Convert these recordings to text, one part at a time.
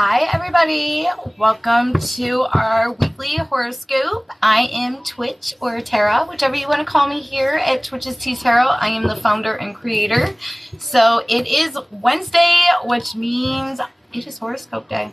Hi, everybody. Welcome to our weekly horoscope. I am Twitch or Tara, whichever you want to call me here at Twitch's Tea Tarot. I am the founder and creator. So it is Wednesday, which means it is horoscope day.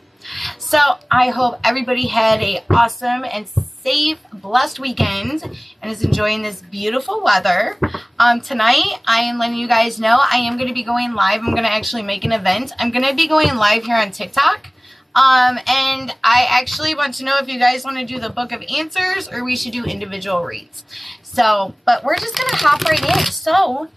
So I hope everybody had a awesome and safe, blessed weekend and is enjoying this beautiful weather. Um, tonight, I am letting you guys know I am going to be going live. I'm going to actually make an event. I'm going to be going live here on TikTok. Um, and I actually want to know if you guys want to do the book of answers or we should do individual reads. So, but we're just going to hop right in. So,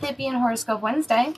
with Horoscope Wednesday,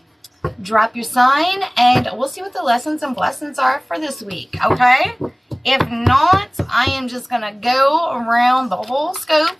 drop your sign and we'll see what the lessons and blessings are for this week, okay? If not, I am just going to go around the whole scope.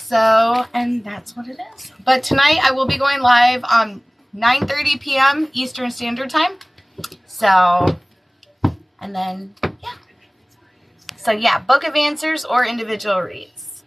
So, and that's what it is. But tonight I will be going live on 9.30 p.m. Eastern Standard Time. So, and then, yeah. So, yeah, book of answers or individual reads.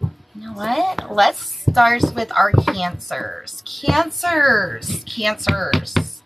You know what? Let's start with our cancers. Cancers. Cancers.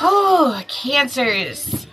Oh, cancers.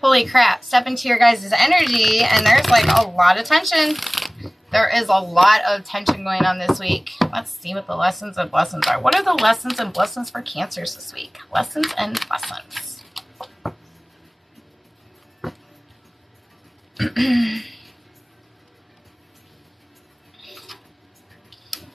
Holy crap. Step into your guys' energy and there's like a lot of tension. There is a lot of tension going on this week. Let's see what the lessons and blessings are. What are the lessons and blessings for cancers this week? Lessons and blessings.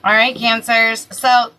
All right, Cancers. So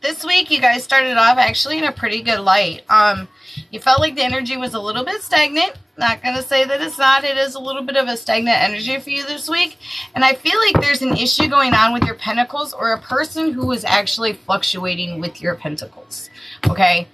this week you guys started off actually in a pretty good light. Um, you felt like the energy was a little bit stagnant. Not going to say that it's not. It is a little bit of a stagnant energy for you this week. And I feel like there's an issue going on with your pentacles or a person who is actually fluctuating with your pentacles. Okay?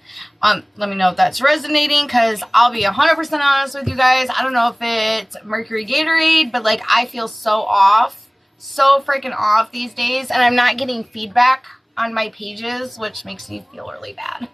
Um, let me know if that's resonating because I'll be 100% honest with you guys. I don't know if it's Mercury Gatorade, but like I feel so off, so freaking off these days, and I'm not getting feedback on my pages, which makes me feel really bad.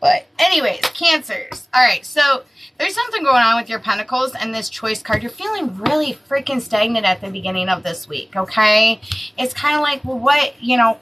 But anyways, cancers. All right, so there's something going on with your pentacles and this choice card. You're feeling really freaking stagnant at the beginning of this week, okay? It's kind of like, well, what, you know,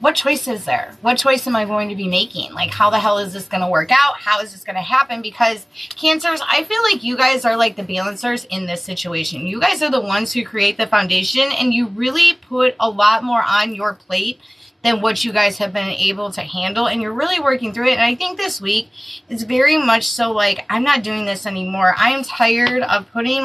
what choice is there? What choice am I going to be making? Like, how the hell is this going to work out? How is this going to happen? Because cancers, I feel like you guys are like the balancers in this situation. You guys are the ones who create the foundation and you really put a lot more on your plate than what you guys have been able to handle and you're really working through it and i think this week is very much so like i'm not doing this anymore i am tired of putting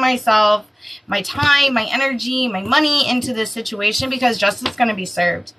myself my time my energy my money into this situation because justice is going to be served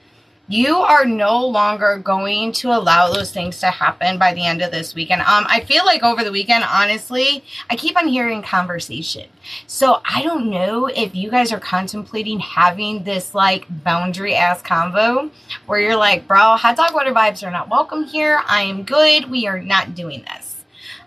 you are no longer going to allow those things to happen by the end of this weekend. Um, I feel like over the weekend, honestly, I keep on hearing conversation. So I don't know if you guys are contemplating having this like boundary ass convo where you're like, bro, hot dog water vibes are not welcome here. I am good. We are not doing this.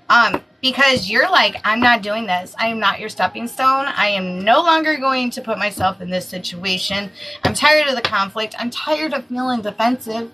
Um, because you're like, I'm not doing this. I am not your stepping stone. I am no longer going to put myself in this situation. I'm tired of the conflict. I'm tired of feeling defensive.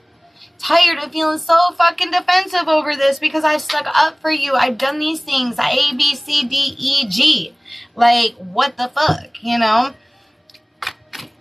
Tired of feeling so fucking defensive over this because I've stuck up for you. I've done these things. A, B, C, D, E, G. Like, what the fuck, you know?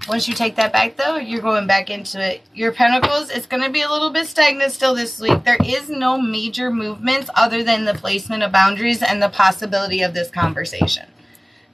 Once you take that back, though, you're going back into it. Your pentacles, it's going to be a little bit stagnant still this week. There is no major movements other than the placement of boundaries and the possibility of this conversation.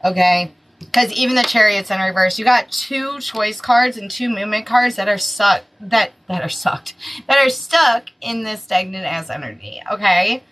Okay? Because even the chariot's in reverse. You got two choice cards and two movement cards that are sucked, that, that are sucked, that are stuck in this stagnant ass energy. Okay?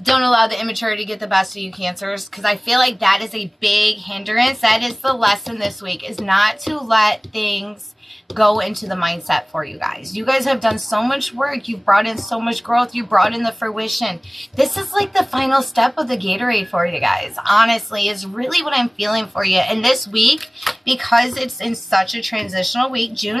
Don't allow the immaturity to get the best of you cancers because i feel like that is a big hindrance. That is the lesson this week is not to let things go into the mindset for you guys. You guys have done so much work. You've brought in so much growth. You brought in the fruition. This is like the final step of the Gatorade for you guys. Honestly, is really what I'm feeling for you. And this week, because it's in such a transitional week, June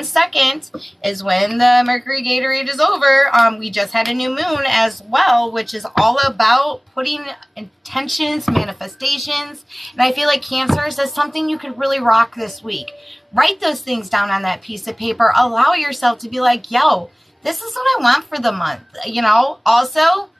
2nd is when the Mercury Gatorade is over. Um, we just had a new moon as well, which is all about putting intentions, manifestations. And I feel like Cancers is something you could really rock this week. Write those things down on that piece of paper. Allow yourself to be like, yo, this is what I want for the month. You know, also,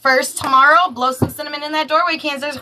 first tomorrow, blow some cinnamon in that doorway, Cancers.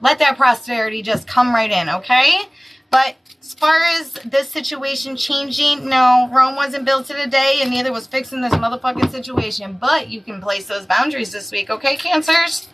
Let that prosperity just come right in, okay? But as far as this situation changing, no, Rome wasn't built in a day and neither was fixing this motherfucking situation. But you can place those boundaries this week, okay, Cancers?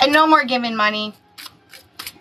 And no more giving money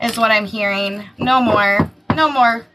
is what I'm hearing. No more. No more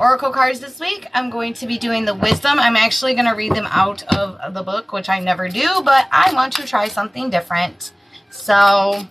oracle cards this week. I'm going to be doing the wisdom. I'm actually going to read them out of the book, which I never do, but I want to try something different. So,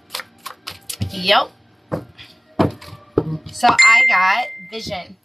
yep. So I got Vision.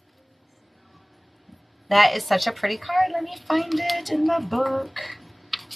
That is such a pretty card. Let me find it in the book.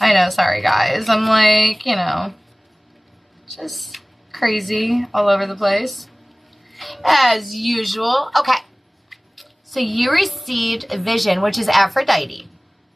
I know, sorry guys. I'm like, you know, just crazy all over the place. As usual. Okay. So you received a vision, which is Aphrodite.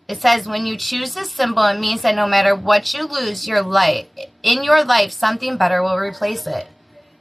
It says when you choose this symbol, it means that no matter what you lose, your life in your life, something better will replace it.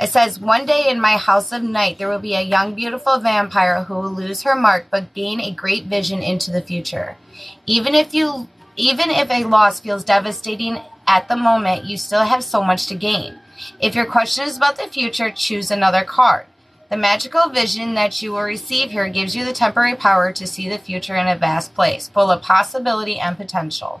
It says, One day in my house of night, there will be a young, beautiful vampire who will lose her mark but gain a great vision into the future. Even if you even if a loss feels devastating at the moment, you still have so much to gain. If your question is about the future, choose another card. The magical vision that you will receive here gives you the temporary power to see the future in a vast place, full of possibility and potential.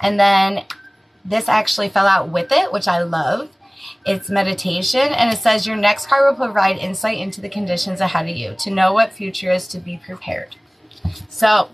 And then this actually fell out with it, which I love. It's meditation, and it says your next card will provide insight into the conditions ahead of you to know what future is to be prepared. So,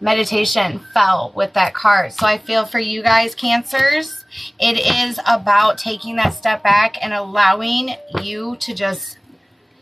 meditation fell with that card. So, I feel for you guys, Cancers, it is about taking that step back and allowing you to just,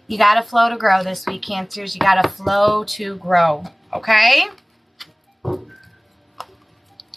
you got to flow to grow this week, Cancers. You got to flow to grow. Okay?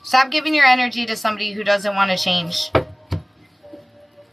Stop giving your energy to somebody who doesn't want to change.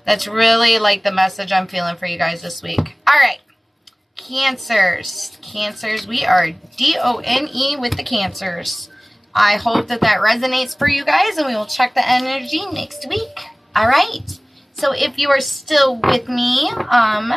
That's really like the message I'm feeling for you guys this week. All right. Cancers. Cancers. We are D-O-N-E with the cancers. I hope that that resonates for you guys, and we will check the energy next week. All right. So if you are still with me, um,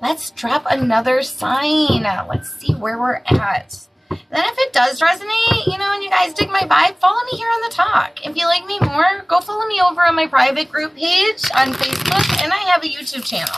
let's drop another sign. Let's see where we're at. Then if it does resonate, you know, and you guys dig my vibe, follow me here on the talk. If you like me more, go follow me over on my private group page on Facebook, and I have a YouTube channel.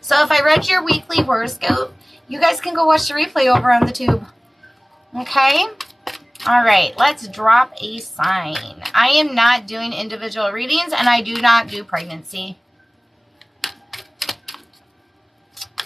So if I read your weekly horoscope, you guys can go watch the replay over on the tube. Okay? All right, let's drop a sign. I am not doing individual readings, and I do not do pregnancy.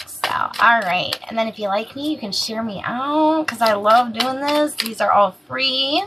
So, all right. And then if you like me, you can share me out because I love doing this. These are all free.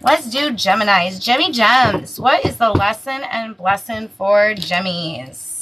Let's do Geminis. Gemmy Gems. What is the lesson and blessing for Gemmies?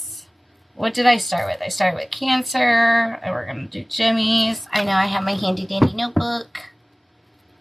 What did I start with? I started with Cancer, and we're going to do Jimmy's. I know I have my handy dandy notebook.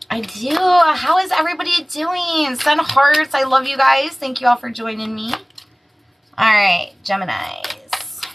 I do. How is everybody doing? Send hearts. I love you guys. Thank you all for joining me. All right, Geminis.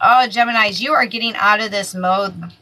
Oh, Geminis, you are getting out of this mode.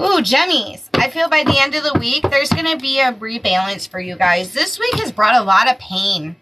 Ooh, Gemmies. I feel by the end of the week, there's going to be a rebalance for you guys. This week has brought a lot of pain.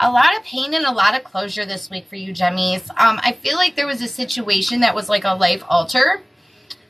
A lot of pain and a lot of closure this week for you, Gemmies. Um, I feel like there was a situation that was like a life alter.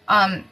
Um,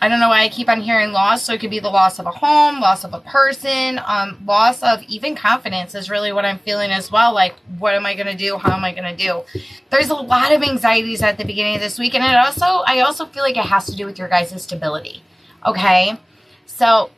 I don't know why I keep on hearing loss. So it could be the loss of a home, loss of a person, um, loss of even confidence is really what I'm feeling as well. Like, what am I going to do? How am I going to do? There's a lot of anxieties at the beginning of this week. And it also, I also feel like it has to do with your guys' stability. Okay. So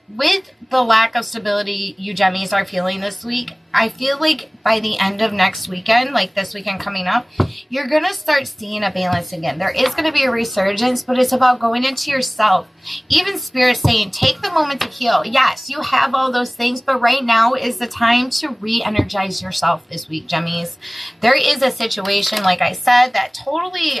with the lack of stability you Gemmies are feeling this week, I feel like by the end of next weekend, like this weekend coming up, you're going to start seeing a balance again. There is going to be a resurgence, but it's about going into yourself. Even Spirit saying, take the moment to heal. Yes, you have all those things, but right now is the time to re-energize yourself this week, Gemmies. There is a situation, like I said, that totally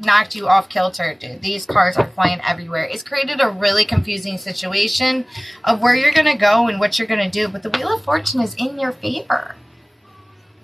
knocked you off kilter, dude. These cars are flying everywhere. It's created a really confusing situation of where you're going to go and what you're going to do, but the Wheel of Fortune is in your favor.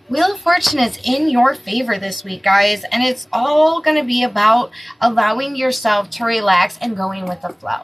Wheel of Fortune is in your favor this week, guys, and it's all going to be about allowing yourself to relax and going with the flow.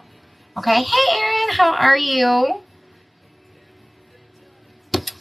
Okay, hey Aaron, how are you?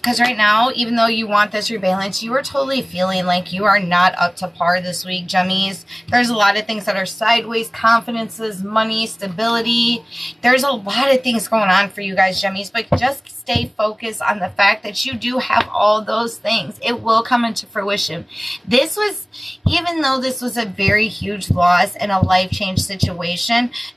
Because right now, even though you want this rebalance, you are totally feeling like you are not up to par this week, Jemmies. There's a lot of things that are sideways, confidences, money, stability. There's a lot of things going on for you guys, Jemmies. But just stay focused on the fact that you do have all those things. It will come into fruition. This was, even though this was a very huge loss and a life change situation,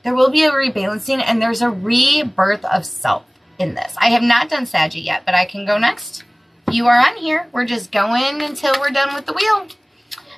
there will be a rebalancing and there's a rebirth of self in this. I have not done Saggy yet, but I can go next. You are on here. We're just going until we're done with the wheel.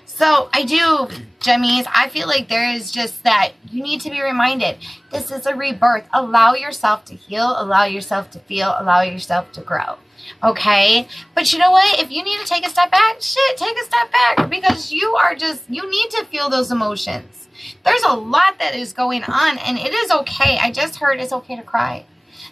So I do, Jemmies, I feel like there is just that you need to be reminded. This is a rebirth. Allow yourself to heal. Allow yourself to feel. Allow yourself to grow. Okay? But you know what? If you need to take a step back, shit, take a step back because you are just, you need to feel those emotions. There's a lot that is going on and it is okay. I just heard it's okay to cry.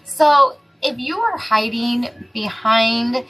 So if you are hiding behind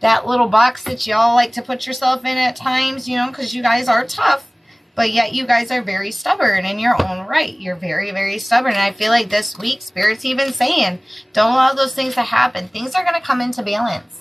that little box that y'all like to put yourself in at times, you know, because you guys are tough, but yet you guys are very stubborn in your own right. You're very, very stubborn. And I feel like this week, Spirit's even saying, don't allow those things to happen. Things are going to come into balance.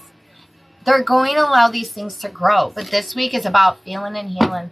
They're going to allow these things to grow. But this week is about feeling and healing.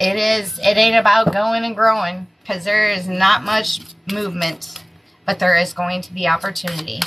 It is. It ain't about going and growing because there is not much movement but there is going to be opportunity.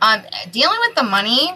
Um, dealing with the money,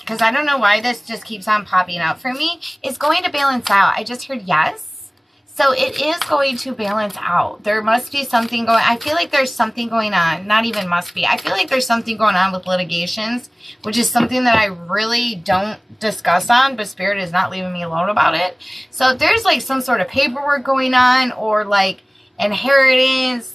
because I don't know why this just keeps on popping out for me, is going to balance out. I just heard yes. So it is going to balance out. There must be something going, I feel like there's something going on. Not even must be. I feel like there's something going on with litigations, which is something that I really don't discuss on, but Spirit is not leaving me alone about it. So if there's like some sort of paperwork going on or like inheritance,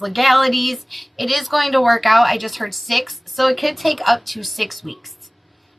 legalities. It is going to work out. I just heard six, so it could take up to six weeks.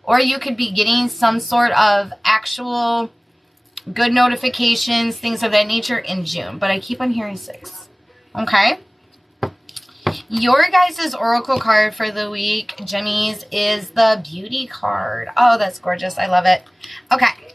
Or you could be getting some sort of actual good notifications, things of that nature in June. But I keep on hearing six. Okay? Your guys' oracle card for the week, Jimmy's, is the beauty card. Oh, that's gorgeous. I love it. Okay.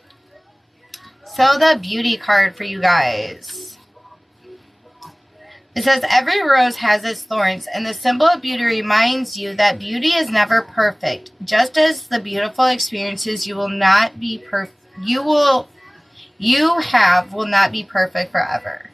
So the beauty card for you guys. It says, Every rose has its thorns, and the symbol of beauty reminds you that beauty is never perfect. Just as the beautiful experiences you will not be perfect, you will, you have will not be perfect forever.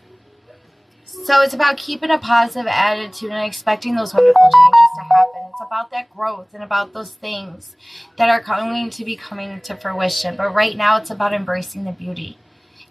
So it's about keeping a positive attitude and expecting those wonderful changes to happen. It's about that growth and about those things that are going to be coming to fruition. But right now, it's about embracing the beauty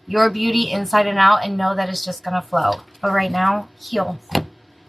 your beauty inside and out and know that it's just going to flow. But right now, heal.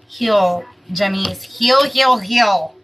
Heal, Jemmy's. Heal, heal, heal.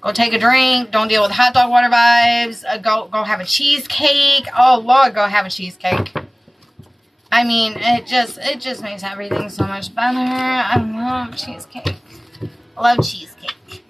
Go take a drink. Don't deal with hot dog water vibes. Uh, go, go have a cheesecake. Oh, Lord, go have a cheesecake. I mean, it just, it just makes everything so much better. I love cheesecake. I love cheesecake.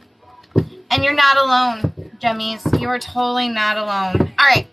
And you're not alone, Jemmy's. You are totally not alone. All right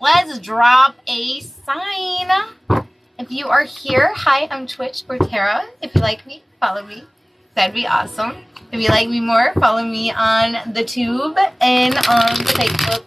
let's drop a sign. If you are here, hi, I'm Twitch or Tara. If you like me, follow me. That'd be awesome. If you like me more, follow me on the tube and on Facebook.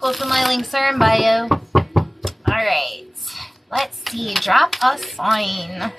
Both of my links are in bio. Alright. Let's see. Drop a sign.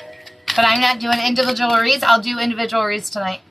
But I'm not doing individual reads. I'll do individual reads tonight.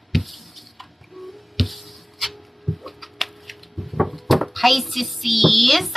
Pisces.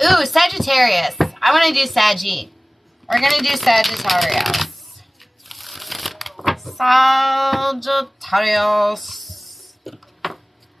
Ooh, Sagittarius. I want to do Saggy. We're going to do Sagittarius. Sagittarius.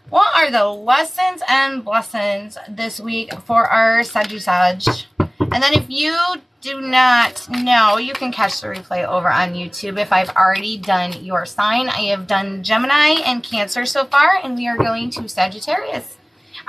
What are the lessons and blessings this week for our Sagittarius? And then if you do not know, you can catch the replay over on YouTube if I've already done your sign. I have done Gemini and Cancer so far, and we are going to Sagittarius.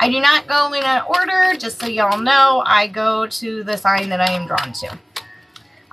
I do not go in an order, just so y'all know. I go to the sign that I am drawn to.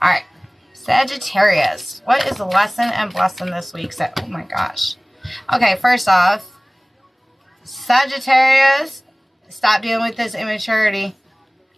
Alright. Sagittarius. What is the lesson and blessing this week? Oh my gosh. Okay, first off, Sagittarius, stop dealing with this immaturity.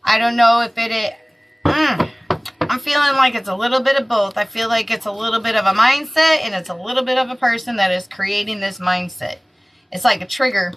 I don't know if it... it mm, I'm feeling like it's a little bit of both. I feel like it's a little bit of a mindset and it's a little bit of a person that is creating this mindset. It's like a trigger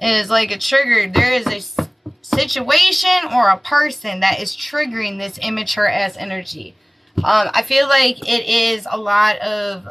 is like a trigger. There is a situation or a person that is triggering this immature ass energy. Um, I feel like it is a lot of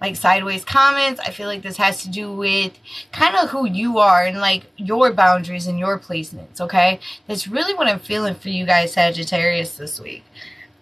like sideways comments. I feel like this has to do with kind of who you are and like your boundaries and your placements, okay? That's really what I'm feeling for you guys, Sagittarius, this week.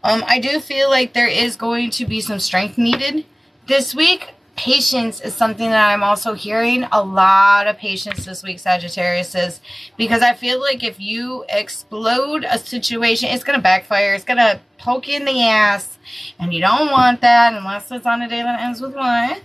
Um, I do feel like there is going to be some strength needed this week patience is something that I'm also hearing a lot of patience this week, Sagittarius, is because I feel like if you explode a situation, it's going to backfire. It's going to poke you in the ass, and you don't want that unless it's on a day that ends with one.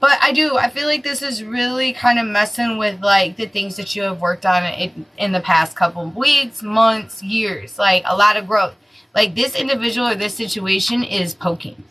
But I do. I feel like this is really kind of messing with like the things that you have worked on in, in the past couple of weeks, months, years. Like a lot of growth. Like this individual or this situation is poking.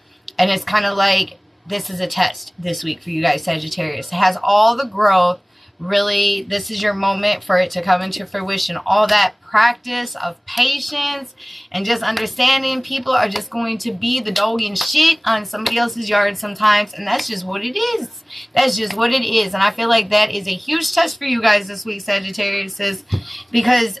And it's kind of like this is a test this week for you guys, Sagittarius. It has all the growth. Really, this is your moment for it to come into fruition. All that practice of patience and just understanding people are just going to be the dog and shit on somebody else's yard sometimes. And that's just what it is. That's just what it is. And I feel like that is a huge test for you guys this week, Sagittarius, because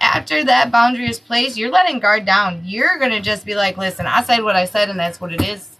after that boundary is placed, you're letting guard down. You're going to just be like, listen, I said what I said and that's what it is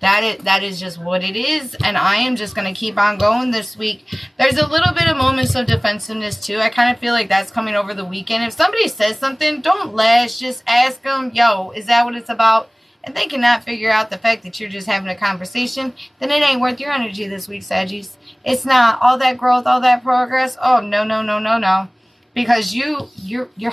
that is that is just what it is and i am just going to keep on going this week. There's a little bit of moments of defensiveness too. I kind of feel like that's coming over the weekend. If somebody says something don't lash. Just ask them yo is that what it's about? And they cannot figure out the fact that you're just having a conversation then it ain't worth your energy this week saggies. It's not. All that growth all that progress oh no no no no no. Because you you're you're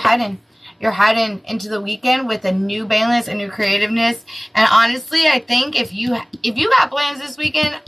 heading you're heading into the weekend with a new balance, a new creativeness. And honestly, I think if you if you got plans this weekend,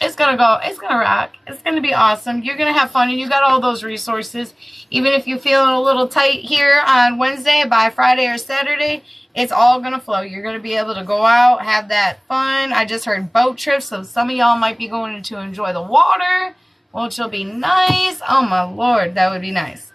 it's gonna go it's gonna rock. It's gonna be awesome. You're gonna have fun and you got all those resources. Even if you're feeling a little tight here on wednesday by friday or saturday it's all gonna flow. You're gonna be able to go out have that fun. I just heard boat trips so some of y'all might be going to enjoy the water which will be nice. Oh my lord that would be nice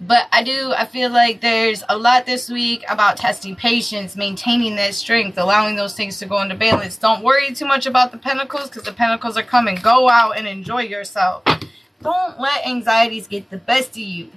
but I do, I feel like there's a lot this week about testing patience, maintaining that strength, allowing those things to go into balance. Don't worry too much about the pentacles because the pentacles are coming. Go out and enjoy yourself. Don't let anxieties get the best of you.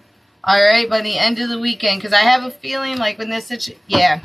All right, by the end of the weekend. Because I have a feeling like when this situation, yeah.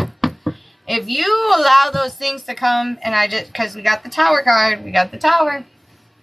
If you allow those things to come, and I just, because we got the tower card, we got the tower,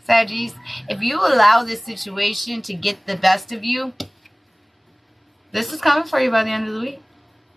Saggies. If you allow this situation to get the best of you, this is coming for you by the end of the week.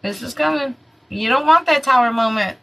This is coming. You don't want that tower moment.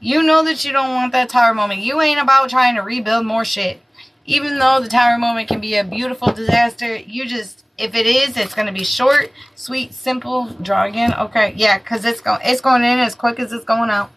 You know that you don't want that tower moment. You ain't about trying to rebuild more shit. Even though the tower moment can be a beautiful disaster, you just, if it is, it's going to be short, sweet, simple. Draw again. Okay, yeah, because it's, going it's going in as quick as it's going out.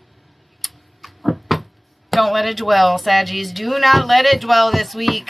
Don't let it dwell, Saggies. Do not let it dwell this week.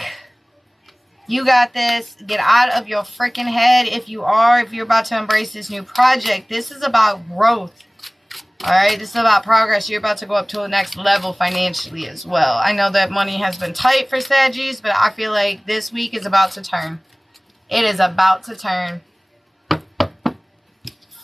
You got this. Get out of your freaking head if you are, if you're about to embrace this new project. This is about growth. Alright, this is about progress. You're about to go up to the next level financially as well. I know that money has been tight for Saggies, but I feel like this week is about to turn. It is about to turn.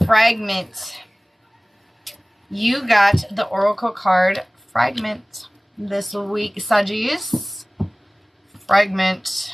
Fragment. You got the Oracle card Fragment this week, Saggies. Fragment.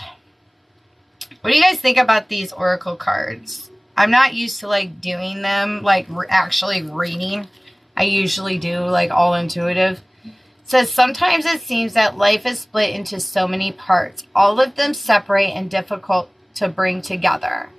What do you guys think about these oracle cards? I'm not used to like doing them, like re actually reading. I usually do like all intuitive. It says sometimes it seems that life is split into so many parts, all of them separate and difficult to bring together.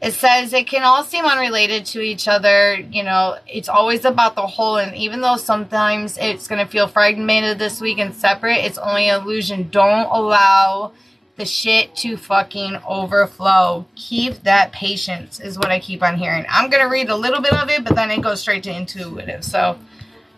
It says it can all seem unrelated to each other. You know, it's always about the whole. And even though sometimes it's going to feel fragmented this week and separate, it's only an illusion. Don't allow the shit to fucking overflow. Keep that patience is what I keep on hearing. I'm going to read a little bit of it, but then it goes straight to intuitive. So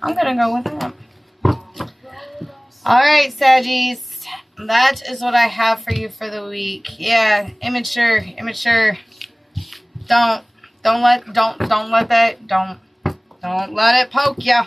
I'm going to go with that. All right, Saggies. That is what I have for you for the week. Yeah, immature, immature. Don't, don't let, don't, don't let that, don't, don't let it poke ya.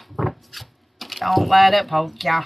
Don't let it poke ya.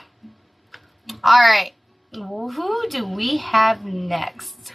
All right who do we have next?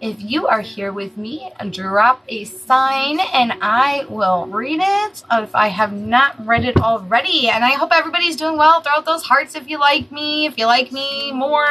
If you are here with me, drop a sign and I will read it if I have not read it already. And I hope everybody's doing well. Throw out those hearts if you like me. If you like me more,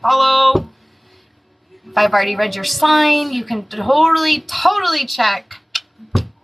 follow. If I've already read your sign, you can totally, totally check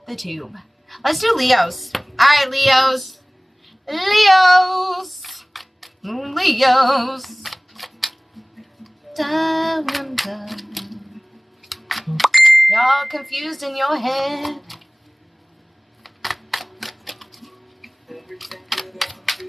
the tube. Let's do Leos. All right, Leos. Leos. Leos. Y'all confused in your head.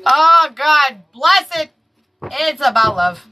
Oh, God, bless it. It's about love.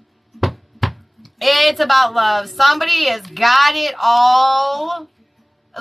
It's about love. Somebody has got it all.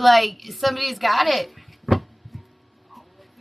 Like, somebody's got it.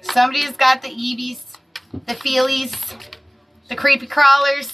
Somebody's got the EBs, the feelies, the creepy crawlers.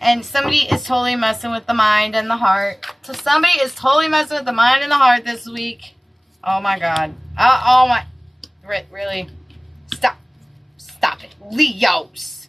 And somebody is totally messing with the mind and the heart. So somebody is totally messing with the mind and the heart this week. Oh my God. Uh, oh my. Really? Stop. Stop it. Leos.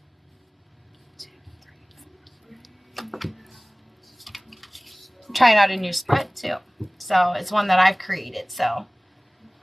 Trying out a new spread too. So it's one that I've created. So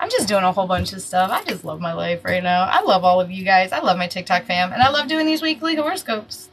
I'm just doing a whole bunch of stuff. I just love my life right now. I love all of you guys. I love my TikTok fam. And I love doing these weekly horoscopes.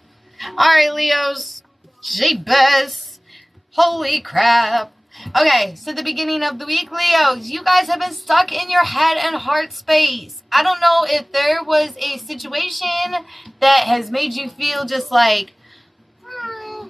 All right, Leos. J-Bus. Holy crap. Okay, so the beginning of the week, Leos, you guys have been stuck in your head and heart space. I don't know if there was a situation that has made you feel just like, hmm,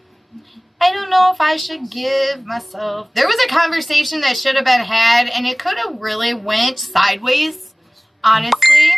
I don't know if I should give myself. There was a conversation that should have been had, and it could have really went sideways, honestly.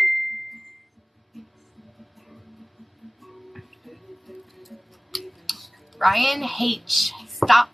Ryan H. Stop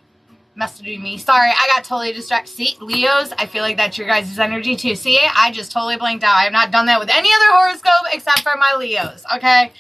messaging me. Sorry, I got totally distracted. See, Leos, I feel like that's your guys' energy too. See, I just totally blanked out. I have not done that with any other horoscope except for my Leos, okay?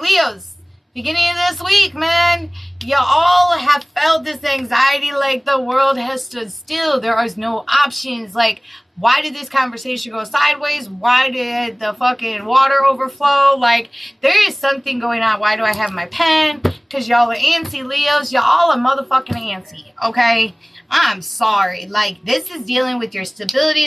Leos, beginning of this week, man, you all have felt this anxiety like the world has stood still. There is no options. Like, why did this conversation go sideways? Why did the fucking water overflow? Like, there is something going on. Why do I have my pen? Because y'all are antsy Leos. Y'all are motherfucking antsy, okay? I'm sorry. Like, this is dealing with your stability.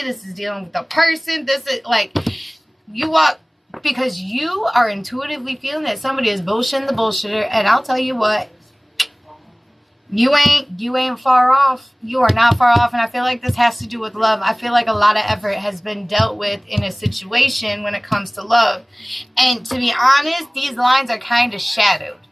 This is dealing with the person. This is, like, you walk because you are intuitively feeling that somebody is bullshitting the bullshitter. And I'll tell you what, you ain't you ain't far off. You are not far off. And I feel like this has to do with love. I feel like a lot of effort has been dealt with in a situation when it comes to love. And to be honest, these lines are kind of shadowed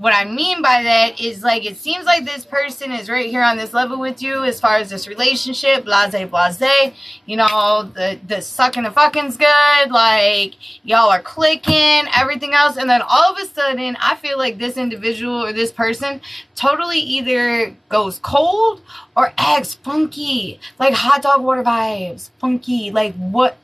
what I mean by that is like it seems like this person is right here on this level with you as far as this relationship, blase blase. You know, the the sucking and fucking's good, like y'all are clicking, everything else, and then all of a sudden I feel like this individual or this person totally either goes cold or acts funky. Like hot dog water vibes. Funky. Like what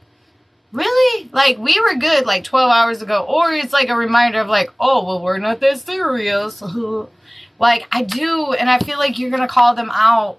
really? Like, we were good like 12 hours ago. Or it's like a reminder of like, oh, well, we're not that serious. like, I do. And I feel like you're going to call them out.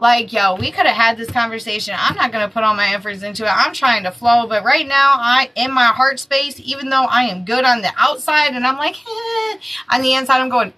Like, yo, we could have had this conversation. I'm not going to put all my efforts into it. I'm trying to flow. But right now, I, in my heart space, even though I am good on the outside and I'm like, eh, on the inside, I'm going,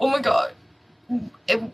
oh my God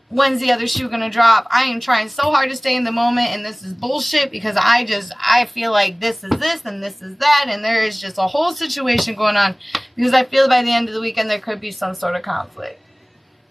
when's the other shoe gonna drop i am trying so hard to stay in the moment and this is bullshit because i just i feel like this is this and this is that and there is just a whole situation going on because i feel by the end of the weekend there could be some sort of conflict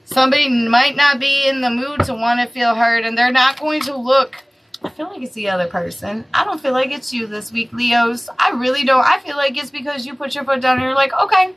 somebody might not be in the mood to want to feel heard and they're not going to look I feel like it's the other person. I don't feel like it's you this week, Leos. I really don't. I feel like it's because you put your foot down and you're like, okay,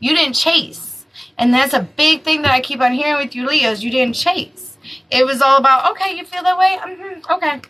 you didn't chase and that's a big thing that I keep on hearing with you Leos. You didn't chase. It was all about, okay, you feel that way? Mm-hmm, okay.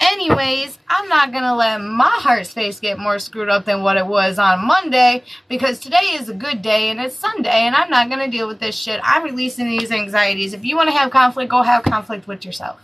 Anyways, I'm not going to let my heart space get more screwed up than what it was on Monday because today is a good day and it's Sunday and I'm not going to deal with this shit. I'm releasing these anxieties. If you want to have conflict, go have conflict with yourself.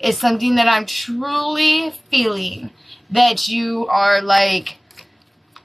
It's something that I'm truly feeling that you are like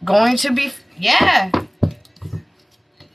going to be, yeah,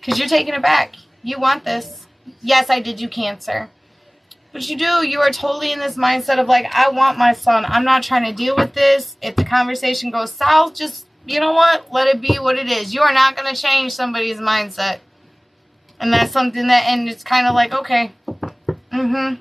because you're taking it back. You want this. Yes, I did you cancer. But you do. You are totally in this mindset of like, I want my son. I'm not trying to deal with this. If the conversation goes south, just, you know what? Let it be what it is. You are not going to change somebody's mindset. And that's something that, and it's kind of like, okay. Mm-hmm.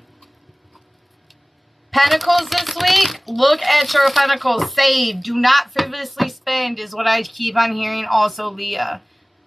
Pentacles this week, look at your pentacles. Save. Do not frivolously spend is what I keep on hearing also, Leah.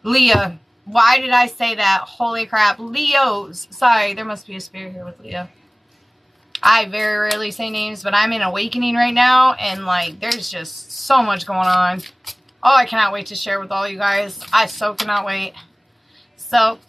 Leah, why did I say that? Holy crap. Leos. Sorry, there must be a spirit here with Leo. I very rarely say names, but I'm in awakening right now, and like, there's just so much going on. Oh, I cannot wait to share with all you guys. I so cannot wait. So,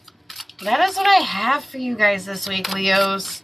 that is what I have for you guys this week, Leos.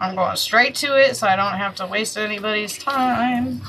I'm going straight to it so I don't have to waste anybody's time.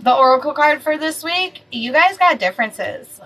The Oracle card for this week, you guys got differences.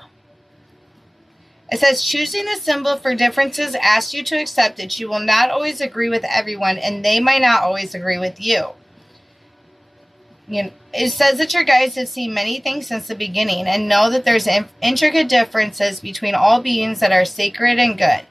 It says, choosing a symbol for differences asks you to accept that you will not always agree with everyone and they might not always agree with you. You know, it says that your guides have seen many things since the beginning and know that there's intricate differences between all beings that are sacred and good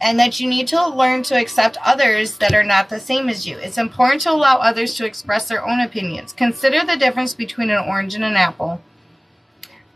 and that you need to learn to accept others that are not the same as you. It's important to allow others to express their own opinions. Consider the difference between an orange and an apple.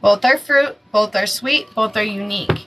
Both are fruit, both are sweet, both are unique.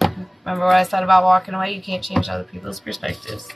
Remember what I said about walking away? You can't change other people's perspectives.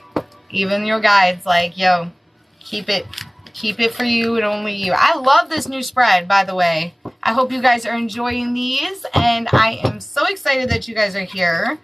Even your guides, like, yo, keep it keep it for you and only you. I love this new spread, by the way. I hope you guys are enjoying these, and I am so excited that you guys are here.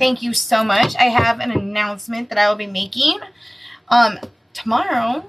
Thank you so much. I have an announcement that I will be making. Um, tomorrow,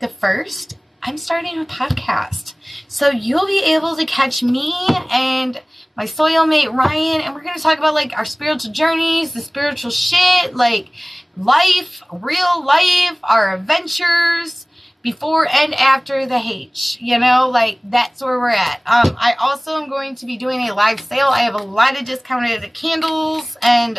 the first, I'm starting a podcast. So you'll be able to catch me and my soil mate Ryan, and we're gonna talk about like our spiritual journeys, the spiritual shit, like life, real life, our adventures, before and after the H. You know, like that's where we're at. Um, I also am going to be doing a live sale. I have a lot of discounted candles and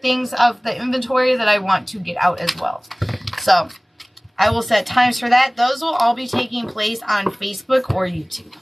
things of the inventory that I want to get out as well. So I will set times for that. Those will all be taking place on Facebook or YouTube.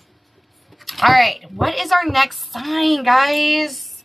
All right, what is our next sign, guys?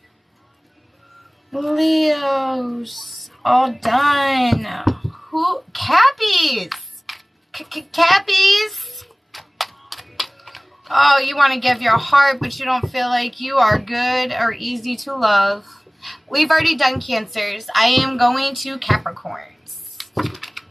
Leos, all done. Who? Cappies. Cappies. Oh, you want to give your heart, but you don't feel like you are good or easy to love. We've already done Cancers. I am going to Capricorns.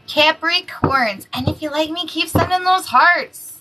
Capricorns. And if you like me, keep sending those hearts.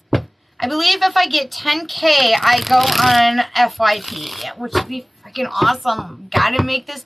I believe if I get 10K, I go on FYP, which would be freaking awesome. Gotta make this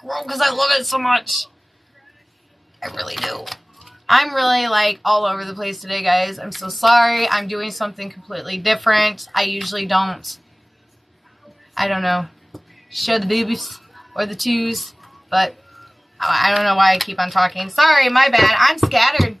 grow because I love it so much. I really do. I'm really like all over the place today, guys. I'm so sorry. I'm doing something completely different. I usually don't, I don't know, show the boobies or the twos, but I don't know why I keep on talking. Sorry, my bad. I'm scattered.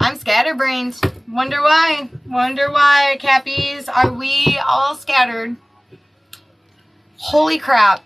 I'm scatterbrained. Wonder why. Wonder why, Cappies, are we all scattered? Holy crap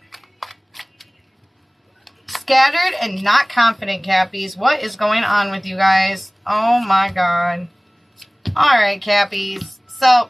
scattered and not confident, Cappies. What is going on with you guys? Oh, my God. All right, Cappies. So,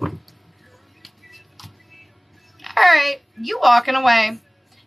all right, you walking away.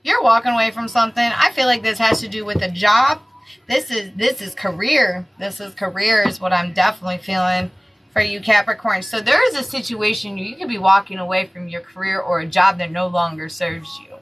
You're walking away from something. I feel like this has to do with a job. This is this is career. This is career is what I'm definitely feeling for you Capricorn. So there is a situation you could be walking away from your career or a job that no longer serves you.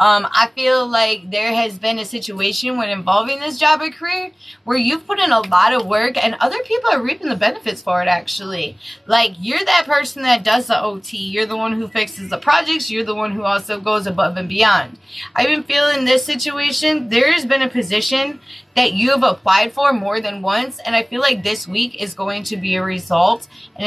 Um, I feel like there has been a situation when involving this job or career where you've put in a lot of work and other people are reaping the benefits for it actually. Like you're that person that does the OT. You're the one who fixes the projects. You're the one who also goes above and beyond. I've been feeling this situation. There's been a position that you have applied for more than once and I feel like this week is going to be a result and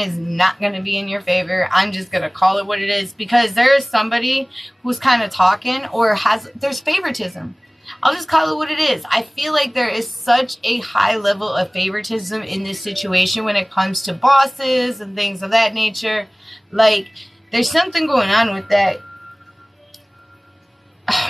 is not going to be in your favor. I'm just going to call it what it is because there is somebody who's kind of talking or has there's favoritism. I'll just call it what it is. I feel like there is such a high level of favoritism in this situation when it comes to bosses and things of that nature. Like, there's something going on with that.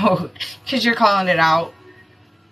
Oh, because you're calling it out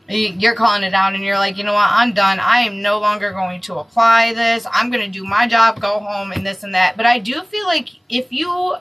you're calling it out and you're like, you know what, I'm done. I am no longer going to apply this. I'm going to do my job, go home, and this and that. But I do feel like if you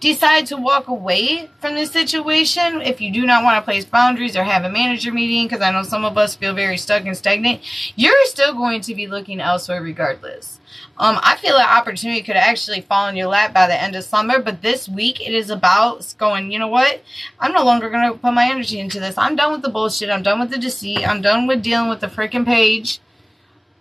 decide to walk away from this situation, if you do not want to place boundaries or have a manager meeting, because I know some of us feel very stuck and stagnant, you're still going to be looking elsewhere regardless. Um, I feel like opportunity could actually fall in your lap by the end of summer, but this week it is about going, you know what? I'm no longer going to put my energy into this. I'm done with the bullshit. I'm done with the deceit. I'm done with dealing with the freaking page.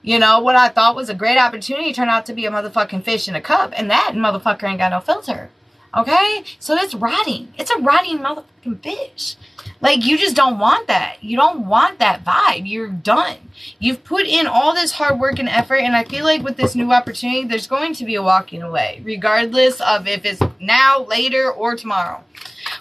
You know, what I thought was a great opportunity turned out to be a motherfucking fish in a cup. And that motherfucker ain't got no filter. Okay? So it's rotting. It's a rotting motherfucking fish. Like, you just don't want that. You don't want that vibe. You're done. You've put in all this hard work and effort, and I feel like with this new opportunity, there's going to be a walking away, regardless of if it's now, later, or tomorrow.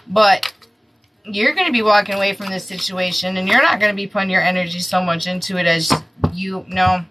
But you're going to be walking away from this situation, and you're not going to be putting your energy so much into it as you, no,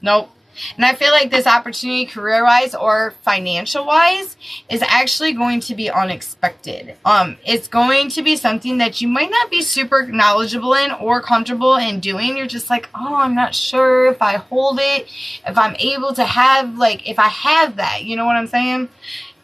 nope. And I feel like this opportunity, career wise or financial wise, is actually going to be unexpected. Um, it's going to be something that you might not be super knowledgeable in or comfortable in doing. You're just like, oh, I'm not sure if I hold it, if I'm able to have, like, if I have that, you know what I'm saying?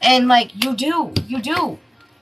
And like, you do, you do.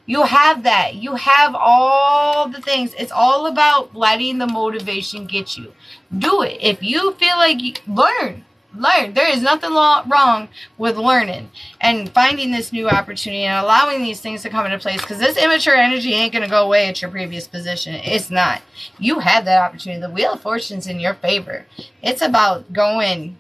You have that. You have all the things. It's all about letting the motivation get you. Do it. If you feel like you learn, learn. There is nothing wrong with learning and finding this new opportunity and allowing these things to come into place because this immature energy ain't going to go away at your previous position. It's not. You have that opportunity. The Wheel of Fortune's in your favor. It's about going.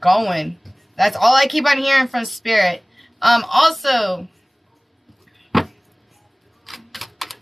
Going. That's all I keep on hearing from Spirit. Um, also,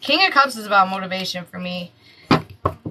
King of Cups is about motivation for me.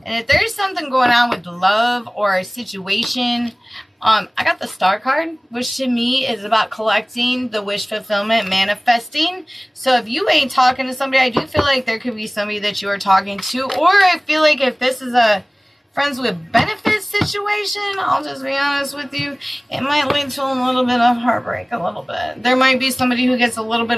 And if there's something going on with love or a situation, um, I got the star card, which to me is about collecting the wish fulfillment, manifesting. So if you ain't talking to somebody, I do feel like there could be somebody that you are talking to. Or I feel like if this is a friends with benefits situation, I'll just be honest with you, it might lead to a little bit of heartbreak, a little bit. There might be somebody who gets a little bit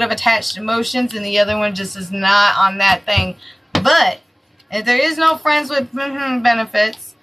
of attached emotions and the other one just is not on that thing. But if there is no friends with mm-hmm, benefits,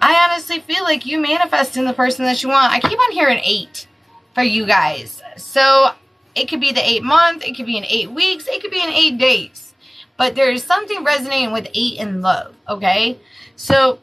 I honestly feel like you manifest in the person that you want. I keep on hearing eight for you guys. So it could be the eight month, it could be in eight weeks, it could be in eight days. But there's something resonating with eight in love, okay? So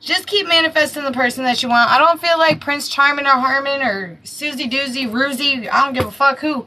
just keep manifesting the person that you want. I don't feel like Prince Charming or Harmon or Susie Doozy, Roozy, I don't give a fuck who.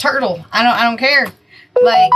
Turtle. I don't I don't care. Like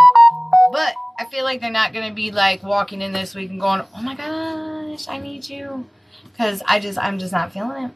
but I feel like they're not going to be like walking in this week and going, oh my gosh, I need you. Because I just, I'm just not feeling it.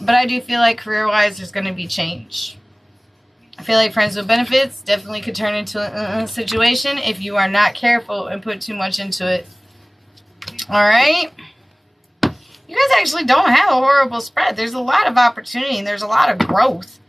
But I do feel like career wise, there's going to be change. I feel like friends with benefits definitely could turn into a situation if you are not careful and put too much into it. Alright? You guys actually don't have a horrible spread. There's a lot of opportunity and there's a lot of growth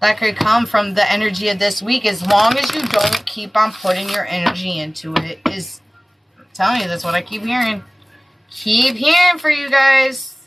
that could come from the energy of this week as long as you don't keep on putting your energy into it is I'm telling you that's what I keep hearing. Keep hearing for you guys.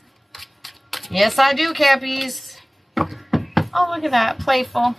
Yes I do cappies. Oh look at that playful.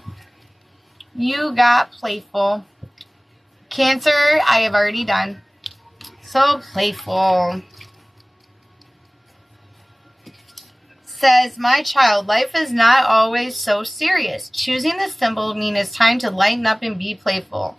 You got playful. Cancer I have already done. So playful says, My child, life is not always so serious. Choosing the symbol means it's time to lighten up and be playful.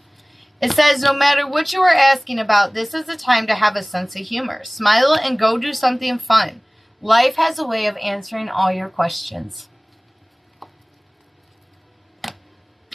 It says, No matter what you are asking about, this is the time to have a sense of humor. Smile and go do something fun. Life has a way of answering all your questions.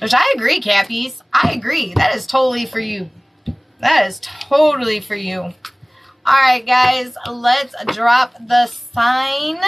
Which I agree, Cappies. I agree. That is totally for you. That is totally for you. Alright, guys. Let's drop the sign.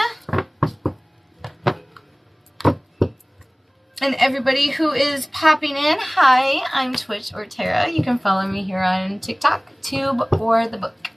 And everybody who is popping in, hi, I'm Twitch or Tara. You can follow me here on TikTok, Tube, or the book.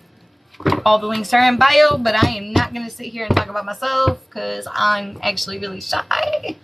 All the links are in bio, but I am not going to sit here and talk about myself because I'm actually really shy.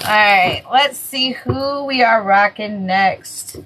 Alright, let's see who we are rocking next.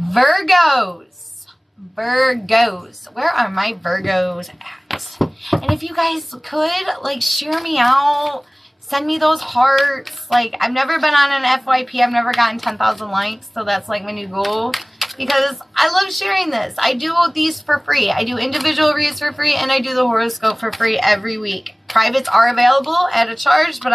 Virgos. Virgos. Where are my Virgos at? And if you guys could, like, share me out send me those hearts. Like, I've never been on an FYP. I've never gotten 10,000 likes. So that's like my new goal. Because I love sharing this. I do these for free. I do individual reads for free. And I do the horoscope for free every week. Privates are available at a charge. But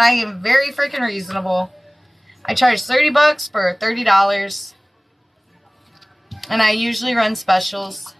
I am very freaking reasonable. I charge 30 bucks for $30. And I usually run specials.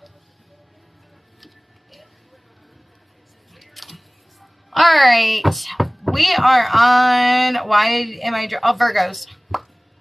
Alright we are on, why am I, oh, Virgos.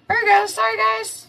Virgos, sorry guys.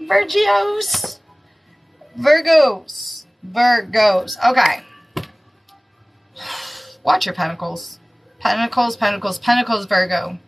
Virgos. Virgos. Virgos. Okay. Watch your pentacles. Pentacles, pentacles, pentacles, Virgo.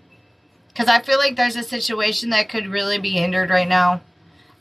Because I feel like there's a situation that could really be hindered right now.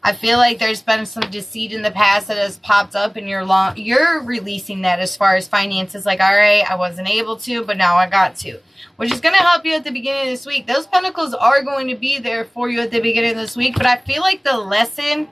I feel like there's been some deceit in the past that has popped up and you're long you're releasing that as far as finances like all right I wasn't able to but now I got to which is going to help you at the beginning of this week. Those pentacles are going to be there for you at the beginning of this week but I feel like the lesson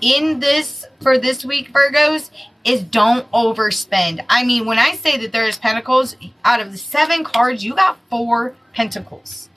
in this for this week Virgos is don't overspend. I mean when I say that there's pentacles out of the seven cards you got four pentacles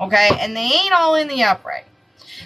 okay? And they ain't all in the upright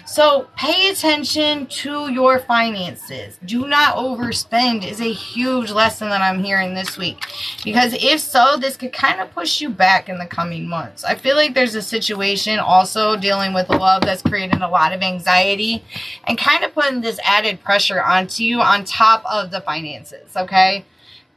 so pay attention to your finances. Do not overspend is a huge lesson that I'm hearing this week. Because if so, this could kind of push you back in the coming months. I feel like there's a situation also dealing with love that's creating a lot of anxiety and kind of putting this added pressure onto you on top of the finances, okay?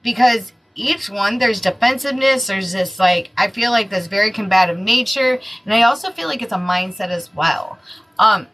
Because each one there's defensiveness there's this like i feel like this very combative nature and i also feel like it's a mindset as well um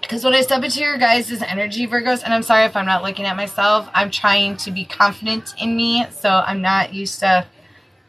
because when I step into your guys' energy, Virgos, and I'm sorry if I'm not looking at myself, I'm trying to be confident in me, so I'm not used to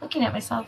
looking at myself.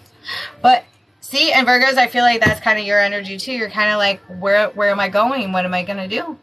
But see, and Virgos, I feel like that's kind of your energy too. You're kind of like, where where am I going? What am I gonna do?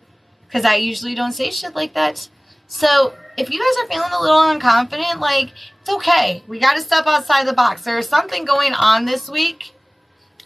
Because I usually don't say shit like that. So if you guys are feeling a little unconfident, like it's okay. We got to step outside the box. There is something going on this week.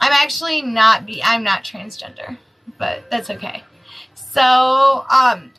I'm actually not be I'm not transgender, but that's okay. So, um,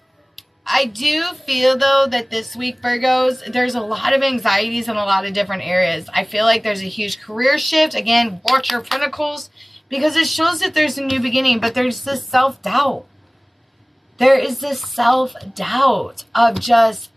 I do feel though that this week, Virgos, there's a lot of anxieties in a lot of different areas. I feel like there's a huge career shift. Again, watch your pentacles because it shows that there's a new beginning, but there's this self doubt. There is this self doubt of just,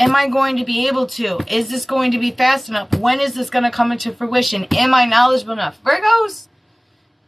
am I going to be able to? Is this going to be fast enough? When is this going to come into fruition? Am I knowledgeable enough? Virgos,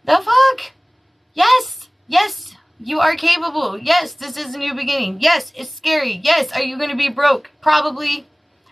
the fuck? Yes, yes, you are capable. Yes, this is a new beginning. Yes, it's scary. Yes, are you going to be broke? Probably.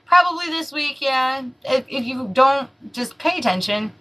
Probably this week, yeah. If, if you don't, just pay attention.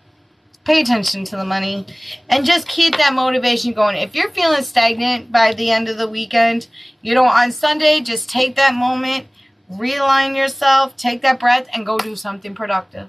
Pay attention to the money. And just keep that motivation going. If you're feeling stagnant by the end of the weekend, you know, on Sunday, just take that moment, realign yourself, take that breath, and go do something productive.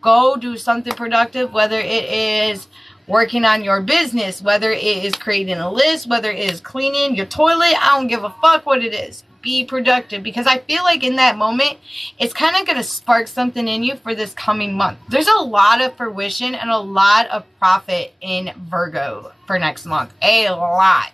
Go do something productive, whether it is working on your business, whether it is creating a list, whether it is cleaning your toilet, I don't give a fuck what it is. Be productive because I feel like in that moment, it's kind of going to spark something in you for this coming month. There's a lot of fruition and a lot of profit in Virgo for next month. A lot.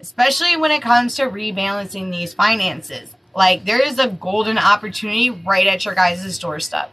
Especially when it comes to rebalancing these finances. Like, there is a golden opportunity right at your guys' doorstep.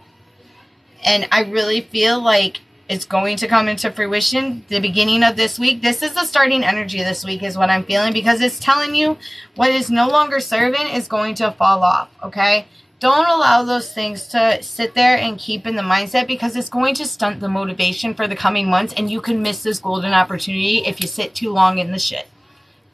And I really feel like it's going to come into fruition the beginning of this week. This is the starting energy this week is what I'm feeling because it's telling you what is no longer serving is going to fall off, okay? Don't allow those things to sit there and keep in the mindset because it's going to stunt the motivation for the coming months and you can miss this golden opportunity if you sit too long in the shit.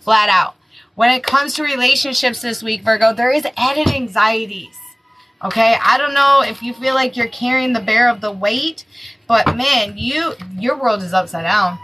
Flat out. When it comes to relationships this week, Virgo, there is added anxieties. Okay, I don't know if you feel like you're carrying the bear of the weight, but man, you your world is upside down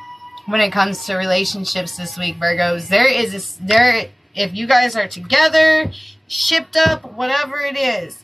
when it comes to relationships this week, Virgos. There is this there if you guys are together, shipped up, whatever it is.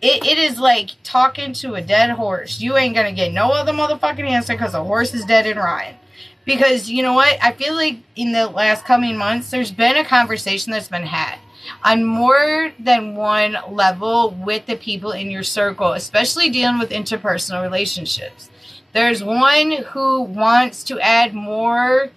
It, it is like talking to a dead horse. You ain't gonna get no other motherfucking answer because the horse is dead and Ryan. Because you know what? I feel like in the last coming months, there's been a conversation that's been had on more than one level with the people in your circle, especially dealing with interpersonal relationships. There's one who wants to add more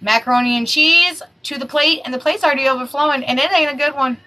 macaroni and cheese to the plate, and the plate's already overflowing, and it ain't a good one.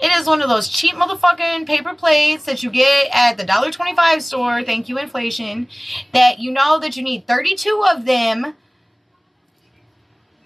It is one of those cheap motherfucking paper plates that you get at the $1.25 store, thank you inflation, that you know that you need 32 of them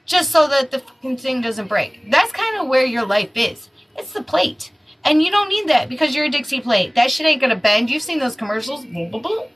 just so that the fucking thing doesn't break. That's kind of where your life is. It's the plate. And you don't need that because you're a Dixie plate. That shit ain't gonna bend. You've seen those commercials. Boom, boom, boom.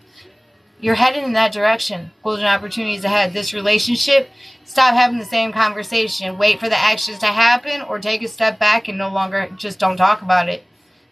You're headed in that direction. Golden opportunities ahead. This relationship, stop having the same conversation. Wait for the actions to happen or take a step back and no longer just don't talk about it.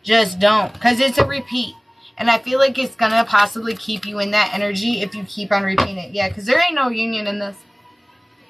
Just don't. Because it's a repeat. And I feel like it's to possibly keep you in that energy if you keep on repeating it. Yeah, because there ain't no union in this.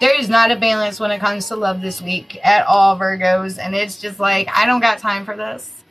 There is not a balance when it comes to love this week at all, Virgos. And it's just like, I don't got time for this.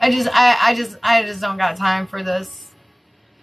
I just, I, I just, I just don't got time for this.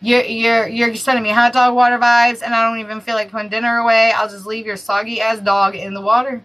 You're, you're, you're sending me hot dog water vibes, and I don't even feel like putting dinner away. I'll just leave your soggy ass dog in the water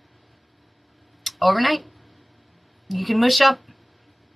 overnight. You can mush up,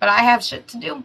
but I have shit to do.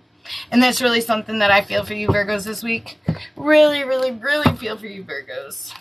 And that's really something that I feel for you Virgos this week. Really, really, really feel for you Virgos.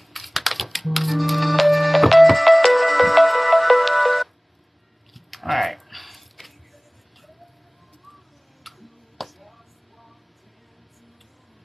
Alright.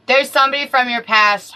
There's somebody from your past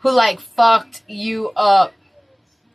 who like fucked you up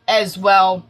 as well.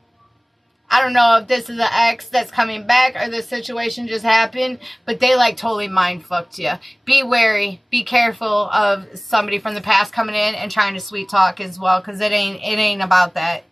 I don't know if this is an ex that's coming back or the situation just happened, but they like totally mind fucked you. Be wary. Be careful of somebody from the past coming in and trying to sweet talk as well, because it ain't it ain't about that.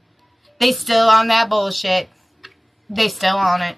They still on that bullshit. They still on it.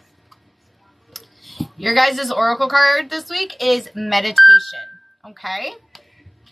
Your guys' oracle card this week is meditation. Okay?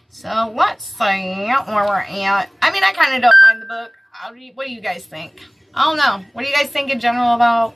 So let's see where we're at. I mean, I kind of don't mind the book. Do what do you guys think? I don't know. What do you guys think in general about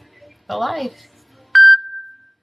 the life?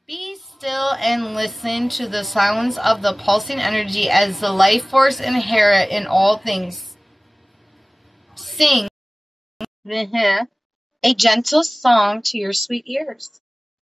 Be still and listen to the silence of the pulsing energy as the life force inherent in all things. Sing Mm-hmm. a gentle song to your sweet ears.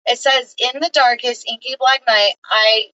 It says, In the darkest, inky black night, I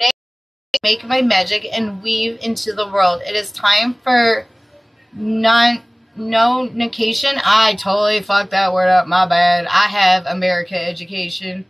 make, make my magic and weave into the world. It is time for non no negation. I totally fucked that word up. My bad. I have America education.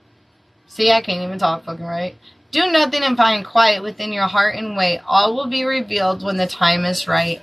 See, I can't even talk fucking right. Do nothing and find quiet within your heart and wait. All will be revealed when the time is right.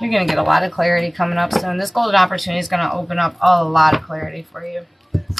You're going to get a lot of clarity coming up soon. This golden opportunity is going to open up a lot of clarity for you.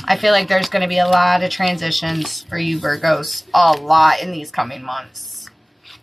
I feel like there's going to be a lot of transitions for you Virgos. A lot in these coming months.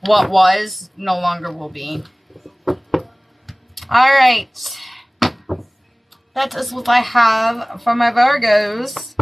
What was no longer will be. All right. That is what I have for my Virgos.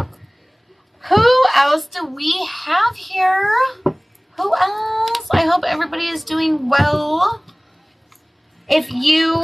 Who else do we have here? Who else? I hope everybody is doing well. If you,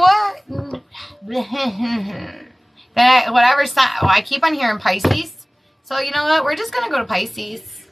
whatever sign, oh, I keep on hearing Pisces. So you know what? We're just going to go to Pisces.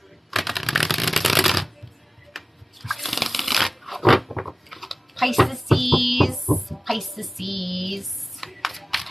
Pisces, Pisces.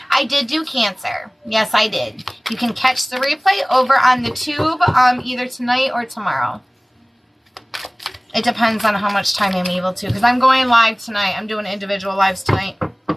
I did do Cancer. Yes, I did. You can catch the replay over on the tube um, either tonight or tomorrow. It depends on how much time I'm able to because I'm going live tonight. I'm doing individual lives tonight. All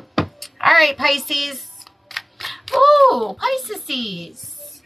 right, Pisces. Ooh, Pisces.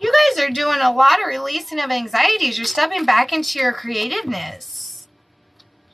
You guys are doing a lot of releasing of anxieties. You're stepping back into your creativeness.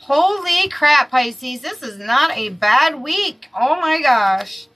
Holy crap, Pisces. This is not a bad week. Oh my gosh.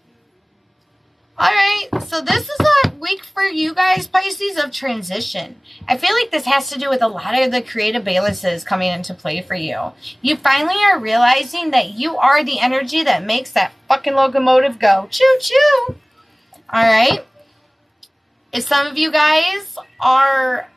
Alright, so this is a week for you guys, Pisces, of transition. I feel like this has to do with a lot of the creative balances coming into play for you. You finally are realizing that you are the energy that makes that fucking locomotive go choo-choo. Alright? If some of you guys are...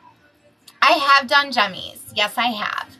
I have done jummies. Yes, I have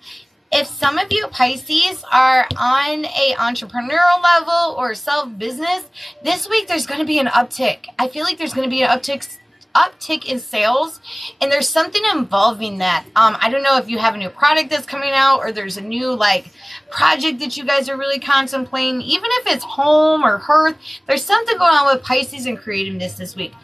if some of you Pisces are on a entrepreneurial level or self business, this week there's going to be an uptick. I feel like there's going to be an uptick uptick in sales and there's something involving that. Um i don't know if you have a new product that's coming out or there's a new like project that you guys are really contemplating. Even if it's home or hearth there's something going on with pisces and creativeness this week.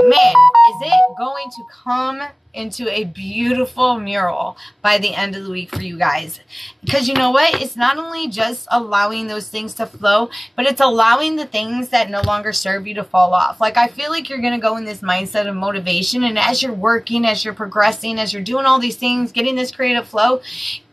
Man is it going to come into a beautiful mural by the end of the week for you guys. Because you know what? It's not only just allowing those things to flow, but it's allowing the things that no longer serve you to fall off. Like, I feel like you're going to go in this mindset of motivation. And as you're working, as you're progressing, as you're doing all these things, getting this creative flow,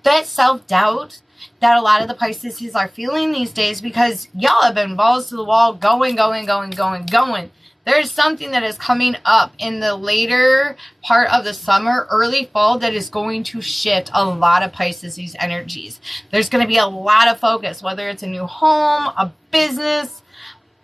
that self doubt that a lot of the Pisces are feeling these days because y'all have been balls to the wall, going, going, going, going, going there's something that is coming up in the later part of the summer, early fall, that is going to shift a lot of Pisces energies. There's going to be a lot of focus, whether it's a new home, a business,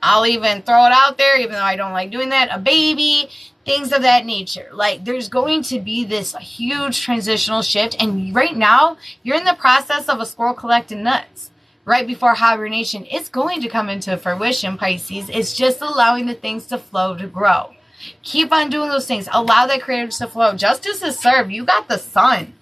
I'll even throw it out there, even though I don't like doing that, a baby, things of that nature. Like, there's going to be this huge transitional shift. And right now, you're in the process of a squirrel collecting nuts right before hibernation, it's going to come into fruition, Pisces. It's just allowing the things to flow to grow. Keep on doing those things. Allow that creative to flow. Justice is served. You got the sun.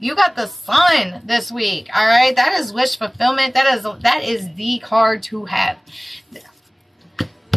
You got the sun this week. All right. That is wish fulfillment. That is that is the card to have.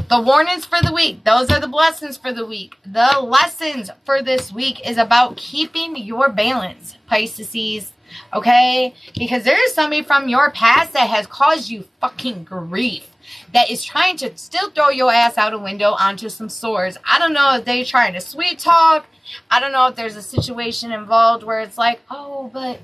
The warnings for the week. Those are the blessings for the week. The lessons for this week is about keeping your balance, Pisces. Okay? Because there is somebody from your past that has caused you fucking grief that is trying to still throw your ass out a window onto some swords. I don't know if they're trying to sweet talk. I don't know if there's a situation involved where it's like, oh, but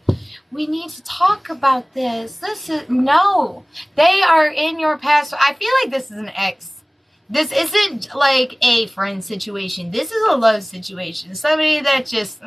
we need to talk about this. This is no. They are in your past. I feel like this is an ex this isn't like a friend situation. This is a love situation. Somebody that just,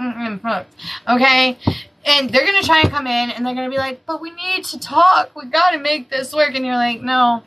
okay? And they're to try and come in and they're to be like, but we need to talk. We got to make this work. And you're like, no,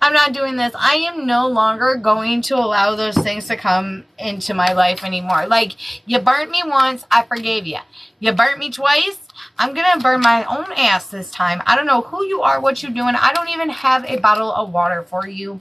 I'm not doing this. I am no longer going to allow those things to come into my life anymore. Like, you burnt me once, I forgave you. You burnt me twice, I'm to burn my own ass this time. I don't know who you are, what you're doing. I don't even have a bottle of water for you.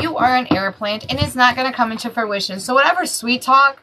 You are an air plant, and it's not to come into fruition. So whatever sweet talk,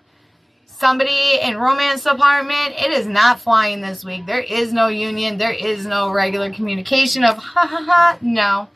somebody in romance department, it is not flying this week. There is no union. There is no regular communication of ha ha ha. No.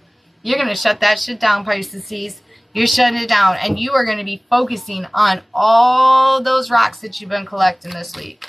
You're going to shut that shit down, Pisces. You're shutting it down. And you are going to be focusing on all those rocks that you've been collecting this week.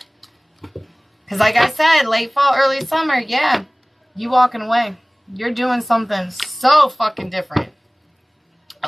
Because like I said, late fall, early summer, yeah, you walking away. You're doing something so fucking different.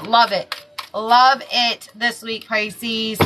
Love it. Love it this week, Pisces.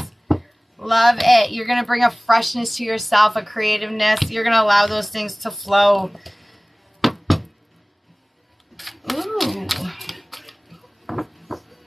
Love it. You're going to bring a freshness to yourself, a creativeness. You're going to allow those things to flow. Ooh.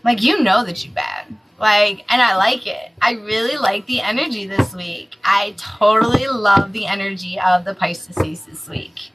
Like, you know that you're bad. Like, and I like it. I really like the energy this week. I totally love the energy of the Pisces this week.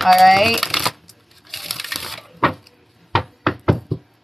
All right.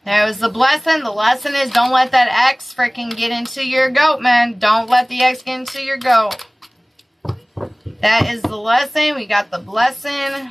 There was the blessing. The lesson is don't let that X freaking get into your goat, man. Don't let the X get into your goat. That is the lesson. We got the blessing.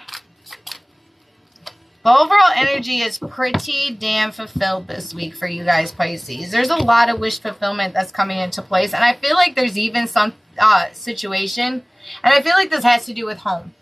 The overall energy is pretty damn fulfilled this week for you guys, Pisces. There's a lot of wish fulfillment that's coming into place. And I feel like there's even some uh, situation. And I feel like this has to do with home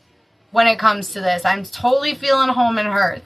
when it comes to this. I'm totally feeling home and hearth.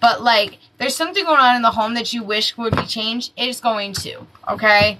But like, there's something going on in the home that you wish would be changed. It's going to, okay?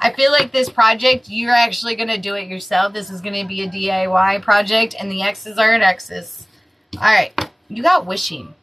I feel like this project, you're actually going to do it yourself. This is going to be a DIY project, and the X's are at X's. All right, you got wishing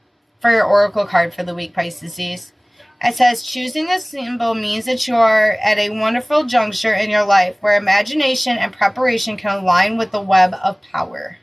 for your oracle card for the week, Pisces. It says, choosing this symbol means that you are at a wonderful juncture in your life where imagination and preparation can align with the web of power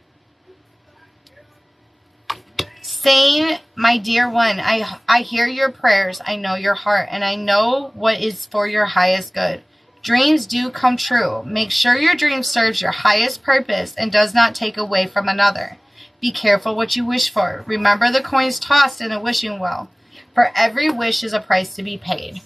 saying, My dear one, I, I hear your prayers. I know your heart, and I know what is for your highest good. Dreams do come true. Make sure your dream serves your highest purpose and does not take away from another. Be careful what you wish for. Remember the coins tossed in a wishing well. For every wish is a price to be paid.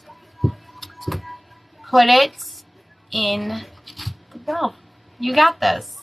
Put it in the bill. You got this.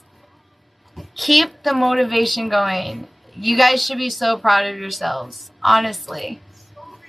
Keep the motivation going you guys should be so proud of yourselves. Honestly.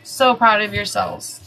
So proud of yourselves.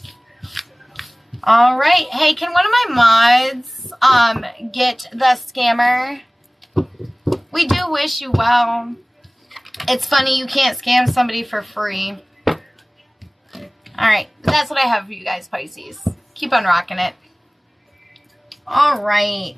All right. Hey, can one of my mods um get the scammer? We do wish you well. It's funny you can't scam somebody for free. All right. That's what I have for you guys, Pisces. Keep on rocking it. All right.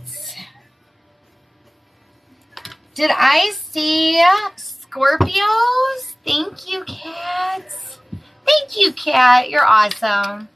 Did I see Scorpios. Thank you, cats. Thank you, cat. You're awesome.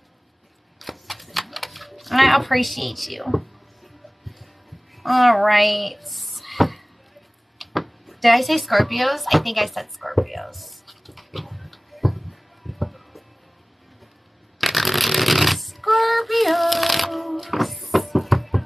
I appreciate you. All right. Did I say Scorpios? I think I said Scorpios. Scorpios.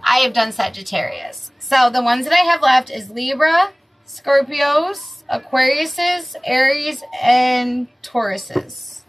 I have done Sagittarius. So the ones that I have left is Libra, Scorpios, Aquariuses, Aries, and Tauruses.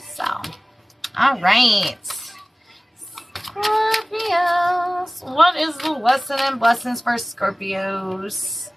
So, all right. Scorpios. What is the lesson and blessings for Scorpios?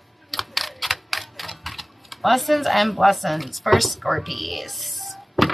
Lessons and blessings for Scorpios. All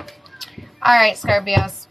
right, Scorpios.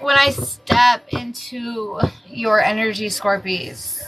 when I step into your energy, Scorpies,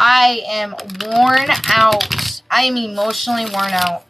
I am worn out. I am emotionally worn out.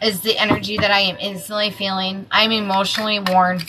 Is the energy that I am instantly feeling. I'm emotionally worn.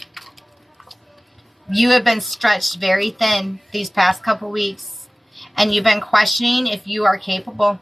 You have been stretched very thin these past couple weeks. And you've been questioning if you are capable.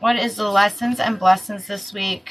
What is the lessons and blessings this week?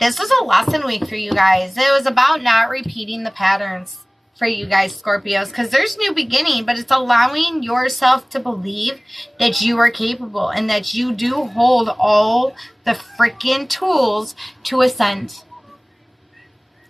This was a lesson week for you guys. It was about not repeating the patterns for you guys, Scorpios, because there's new beginning, but it's allowing yourself to believe that you are capable and that you do hold all the freaking tools to ascend.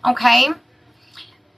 Okay?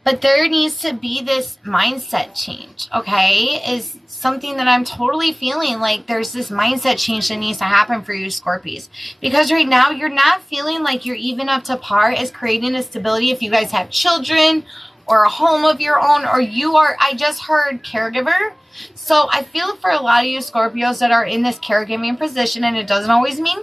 But there needs to be this mindset change, okay? Is something that I'm totally feeling like there's this mindset change that needs to happen for you, Scorpies. Because right now you're not feeling like you're even up to par as creating a stability if you guys have children or a home of your own or you are, I just heard caregiver. So I feel for a lot of you Scorpios that are in this caregiving position and it doesn't always mean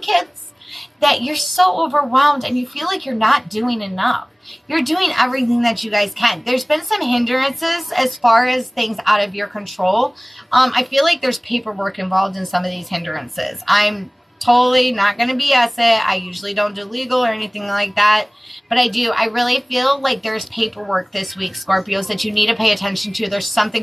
kids that you're so overwhelmed and you feel like you're not doing enough you're doing everything that you guys can. There's been some hindrances as far as things out of your control. Um, I feel like there's paperwork involved in some of these hindrances. I'm totally not going to BS it. I usually don't do legal or anything like that. But I do. I really feel like there's paperwork this week, Scorpios, that you need to pay attention to. There's something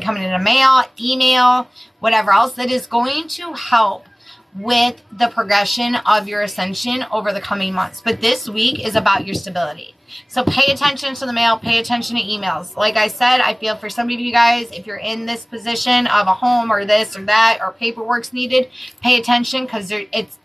coming in a mail, email, whatever else that is going to help with the progression of your ascension over the coming months. But this week is about your stability. So pay attention to the mail, pay attention to emails. Like I said, I feel for some of you guys, if you're in this position of a home or this or that or paperwork's needed, pay attention because it's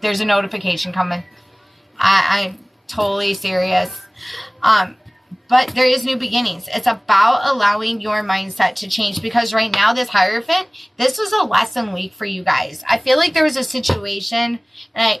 there's a notification coming. I, I'm totally serious. Um, but there is new beginnings. It's about allowing your mindset to change because right now, this Hierophant, this was a lesson week for you guys. I feel like there was a situation, and I,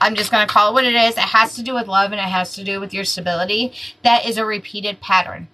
I'm just going to call it what it is. It has to do with love and it has to do with your stability. That is a repeated pattern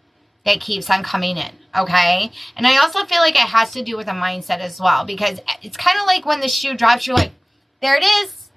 that keeps on coming in. Okay. And I also feel like it has to do with a mindset as well because it's kind of like when the shoe drops, you're like, there it is.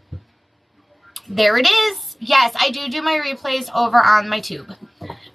There it is. Yes, I do do my replays over on my tube.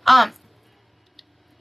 Um,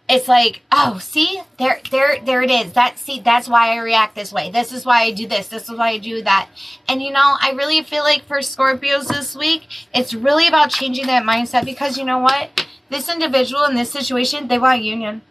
it's like, oh, see, there, there, there it is. That, see, that's why I react this way. This is why I do this. This is why I do that. And you know, I really feel like for Scorpios this week, it's really about changing that mindset because you know what? This individual in this situation, they want union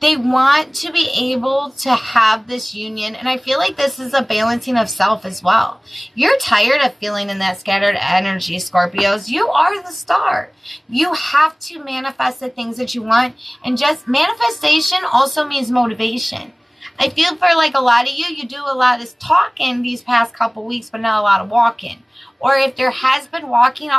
they want to be able to have this union. And I feel like this is a balancing of self as well. You're tired of feeling in that scattered energy, Scorpios. You are the star. You have to manifest the things that you want. And just manifestation also means motivation. I feel for like a lot of you, you do a lot of talking these past couple weeks, but not a lot of walking. Or if there has been walking, a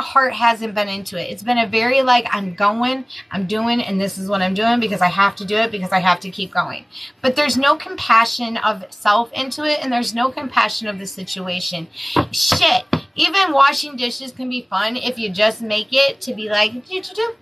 heart hasn't been into it. It's been a very like, I'm going, I'm doing, and this is what I'm doing because I have to do it because I have to keep going. But there's no compassion of self into it, and there's no compassion of the situation. Shit. Even washing dishes can be fun if you just make it to be like, do, do, do.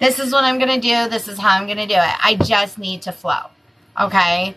This is what I'm going to do. This is how I'm going to do it. I just need to flow. Okay.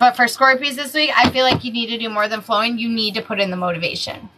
But for Scorpios this week, I feel like you need to do more than flowing. You need to put in the motivation.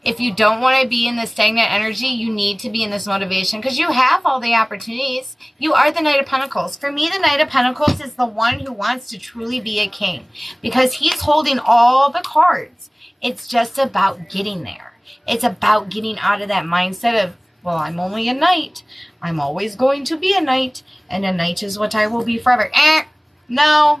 If you don't want to be in this stagnant energy, you need to be in this motivation because you have all the opportunities. You are the Knight of Pentacles. For me, the Knight of Pentacles is the one who wants to truly be a king because he's holding all the cards. It's just about getting there. It's about getting out of that mindset of, well, I'm only a knight. I'm always going to be a knight, and a knight is what I will be forever. Eh, no,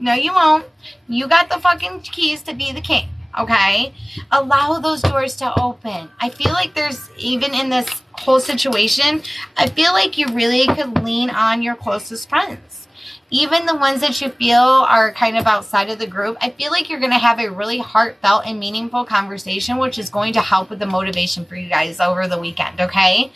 no, you won't. You got the fucking keys to be the king, okay? Allow those doors to open. I feel like there's, even in this whole situation, I feel like you really could lean on your closest friends. Even the ones that you feel are kind of outside of the group, I feel like you're going to have a really heartfelt and meaningful conversation, which is going to help with the motivation for you guys over the weekend, okay?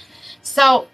So,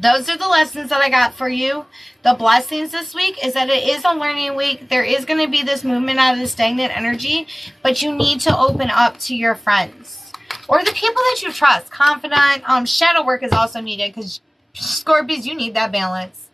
those are the lessons that I got for you. The blessings this week is that it is a learning week. There is going to be this movement out of the stagnant energy, but you need to open up to your friends or the people that you trust. Confidant, um, shadow work is also needed because Scorpios, you need that balance.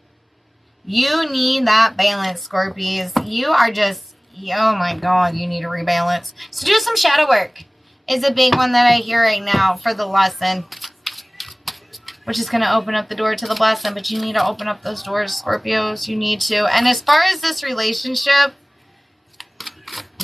You need that balance, Scorpios. You are just, oh my God, you need to rebalance. So do some shadow work is a big one that I hear right now for the lesson. Which is going to open up the door to the blessing. But you need to open up those doors, Scorpios. You need to. And as far as this relationship,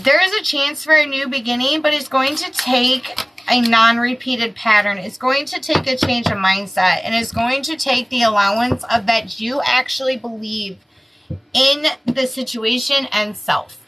there is a chance for a new beginning. But it's going to take a non-repeated pattern. It's going to take a change of mindset. And it's going to take the allowance of that you actually believe in the situation and self.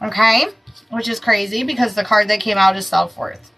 Okay? Which is crazy because the card that came out is self-worth.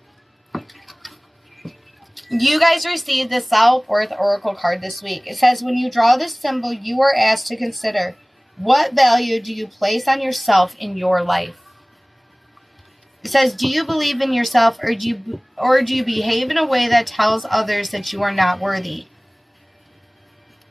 You guys received the self-worth oracle card this week. It says, when you draw this symbol, you are asked to consider what value do you place on yourself in your life? It says, do you believe in yourself or do you, or do you behave in a way that tells others that you are not worthy?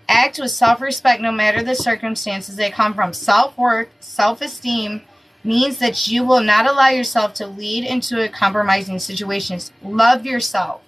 Act with self-respect no matter the circumstances they come from. Self-worth, self-esteem means that you will not allow yourself to lead into a compromising situations. Love yourself,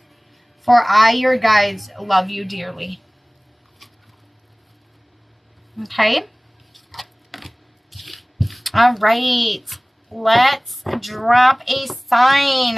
for I, your guides, love you dearly. Okay? All right. Let's drop a sign.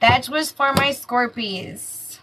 That was for my Scorpies.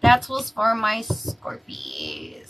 That was for my Scorpies.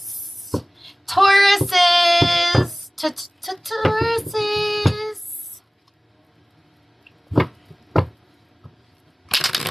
Tauruses! T T Tauruses!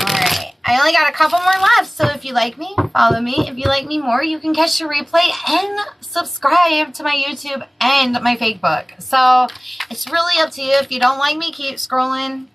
Alright. I only got a couple more left, so if you like me, follow me. If you like me more, you can catch the replay and subscribe to my YouTube and my Facebook. So, it's really up to you. If you don't like me, keep scrolling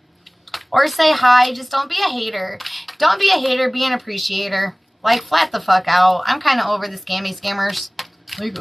or say hi. Just don't be a hater. Don't be a hater, be an appreciator. Like, flat the fuck out. I'm kind of over the scammy scammers. Like,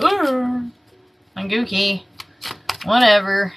I'm gooky. Whatever.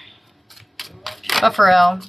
But for real.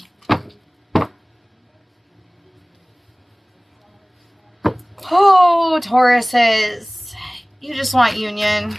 Oh, Tauruses. You just want union.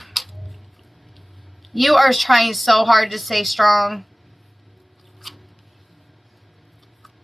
You are trying so hard to stay strong.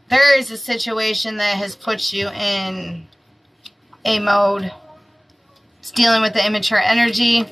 There is a situation that has put you in a mode. It's dealing with the immature energy.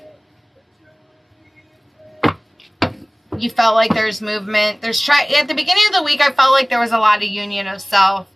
You felt like there's movement. There's try at the beginning of the week I felt like there was a lot of union of self.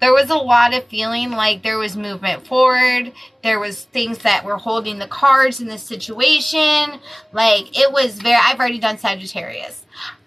There was a lot of feeling like there was movement forward. There was things that were holding the cards in the situation. Like it was very I've already done Sagittarius.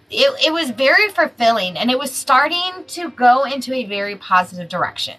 It, it was very fulfilling and it was starting to go into a very positive direction.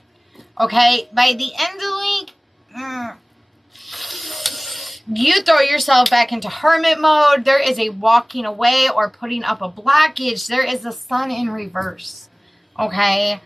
Okay, by the end of the week, mm, you throw yourself back into hermit mode. There is a walking away or putting up a blockage. There is a sun in reverse. Okay,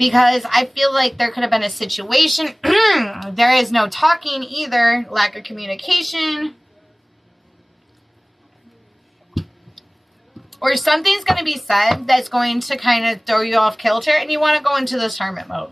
because I feel like there could have been a situation. there is no talking either, lack of communication. Or something's going to be said that's going to kind of throw you off kilter and you want to go into this hermit mode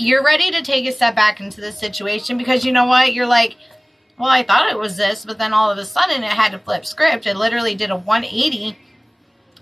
you're ready to take a step back into the situation because you know what? You're like, well, I thought it was this, but then all of a sudden it had to flip script. It literally did a 180.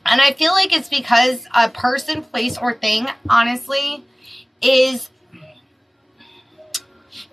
And I feel like it's because a person, place, or thing, honestly, is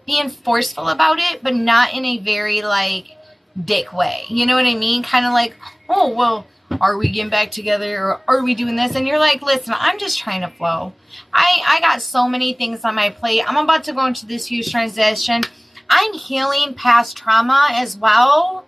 being forceful about it, but not in a very, like, dick way. You know what I mean? Kind of like, oh, well, are we getting back together or are we doing this and you're like listen i'm just trying to flow i i got so many things on my plate i'm about to go into this huge transition i'm healing past trauma as well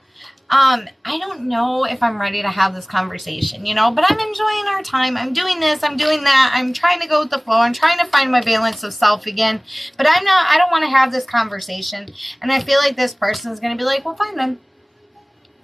um i don't know if i'm ready to have this conversation you know but i'm enjoying our time i'm doing this i'm doing that i'm trying to go with the flow i'm trying to find my balance of self again but i'm not i don't want to have this conversation and i feel like this person is going to be like well fine then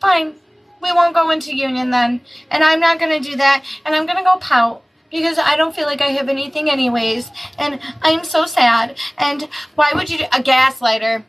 fine we won't go into union then. And I'm not going to do that. And I'm going to go pout because I don't feel like I have anything anyways. And I'm so sad. And why would you do a gaslighter?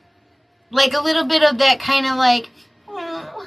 Like a little bit of that kind of like, mm,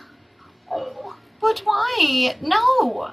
but why? No.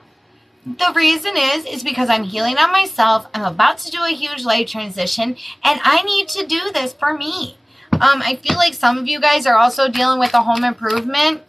The reason is, is because I'm healing on myself. I'm about to do a huge life transition and I need to do this for me. Um, I feel like some of you guys are also dealing with the home improvement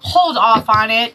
hold off on it.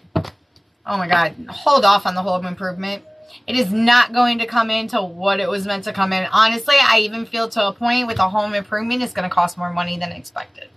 Oh my God, hold off on the home improvement. It is not going to come into what it was meant to come in. Honestly, I even feel to a point with a home improvement, it's going to cost more money than expected.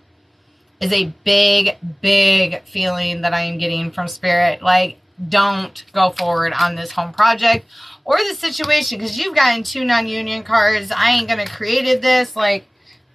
Is a big, big feeling that I am getting from Spirit. Like, don't go forward on this home project or the situation because you've gotten two non-union cards. I ain't gonna created this like,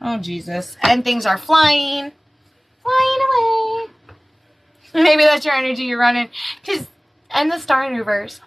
oh Jesus, and things are flying, flying away. Maybe that's your energy you're running because and the star in reverse.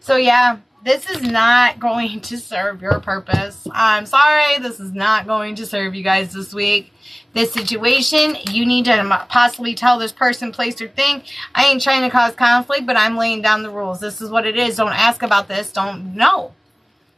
So yeah, this is not going to serve your purpose. I'm sorry, this is not going to serve you guys this week. This situation, you need to possibly tell this person, place, or thing. I ain't trying to cause conflict, but I'm laying down the rules. This is what it is. Don't ask about this. Don't, no.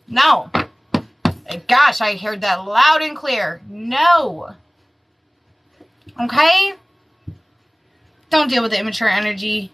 No. Gosh, I heard that loud and clear. No. Okay? Don't deal with the immature energy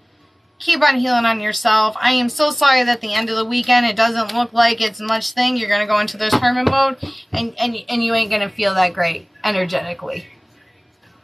keep on healing on yourself. I am so sorry that the end of the weekend it doesn't look like it's much thing. You're gonna go into this hermit mode and and and you ain't gonna feel that great energetically.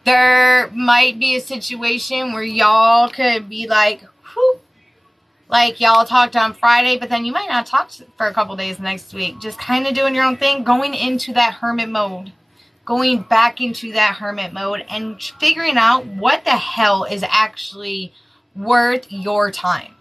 There might be a situation where y'all could be like, whew, like y'all talked on Friday, but then you might not talk for a couple days next week. Just kind of doing your own thing, going into that hermit mode going back into that hermit mode and figuring out what the hell is actually worth your time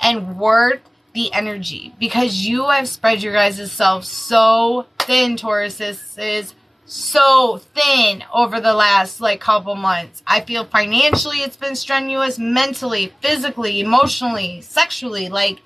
and worth the energy because you have spread your guys' self so thin, Tauruses, is so thin over the last like couple months. I feel financially it's been strenuous, mentally, physically, emotionally, sexually. Like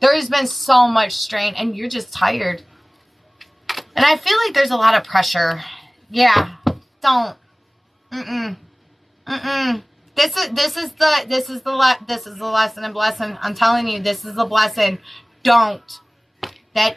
there has been so much strain and you're just tired. And I feel like there's a lot of pressure. Yeah, don't. Mm-mm. Mm-mm. This is this is the this is the le- this is the lesson and blessing. I'm telling you, this is the blessing. Don't that.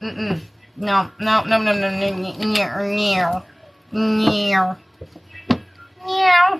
Mm-mm. No, no, no, no, no, no, no, no, no, no,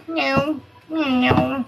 no, no.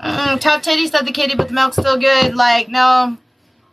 Mm-mm. Top titty said the kitty, but the milk's still good. Like, no,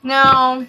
no,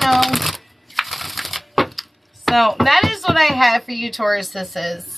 no. So that is what I have for you, Taurus. This is.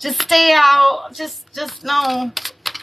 Just stay out. Just, just no.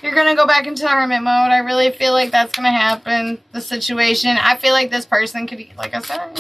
You're going to go back into hermit mode. I really feel like that's going to happen. The situation. I feel like this person could, like I said,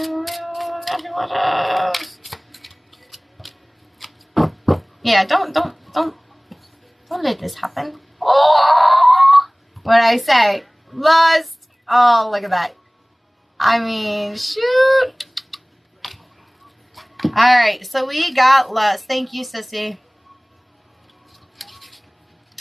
yeah, don't, don't, don't, don't let this happen. Oh! What I say? Lust. Oh, look at that. I mean, shoot. All right, so we got lust. Thank you, sissy.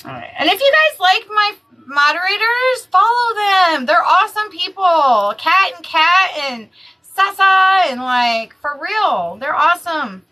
Alright. And if you guys like my moderators, follow them. They're awesome people. Cat and Cat and Sasa and like for real. They're awesome.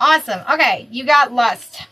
Awesome. Okay, you got lust.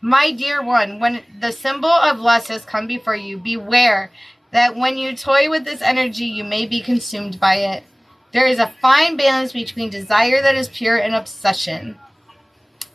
My dear one, when the symbol of lust has come before you, beware that when you toy with this energy, you may be consumed by it. There is a fine balance between desire that is pure and obsession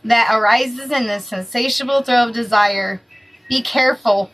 that arises in this insatiable thrill of desire be careful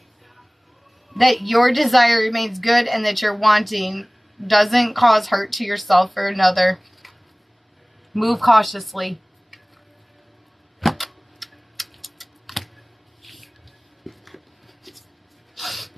that your desire remains good and that your wanting doesn't cause hurt to yourself or another. Move cautiously.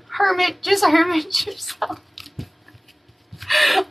Hermit, just hermit yourself.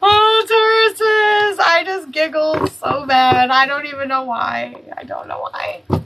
oh, Tauruses, I just giggled so bad. I don't even know why. I don't know why. All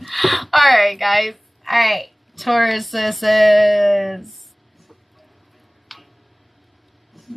right, guys. All right. Tauruses.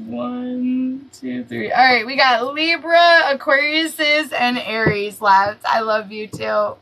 One, two, three. All right, we got Libra, Aquariuses, and Aries left. I love you too.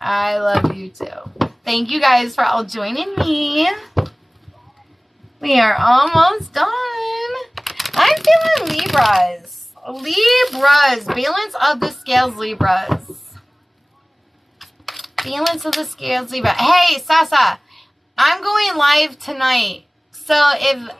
I love you too. Thank you guys for all joining me. We are almost done. I'm feeling Libras. Libras. Balance of the scales, Libras. Balance of the scales, Libra. Hey, Sasa, I'm going live tonight. So if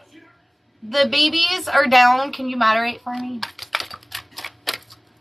the babies are down, can you moderate for me?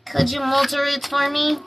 Could you moderate for me?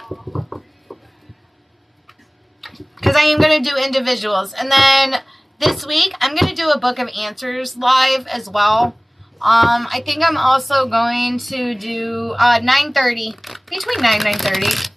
Because I am going to do individuals. And then this week, I'm going to do a book of answers live as well. Um, I think I'm also going to do uh, 9.30, between 9 and 9.30.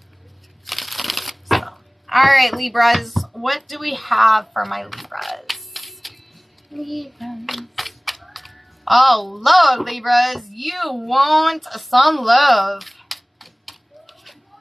All right, Libras. What do we have for my Libras? Libras. Oh, Lord, Libras. You want some love.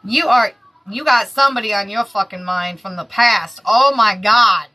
You are, you got somebody on your fucking mind from the past. Oh, my God.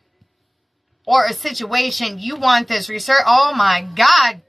or a situation, you want this research. Oh my God.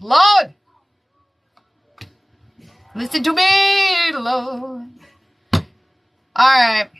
Lord. Listen to me, Lord. All right.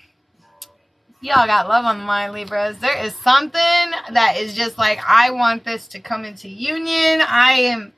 Y'all got love on the mind, Libras. There is something that is just like, I want this to come into union. I am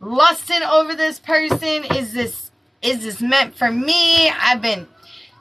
lusting over this person. Is this is this meant for me? I've been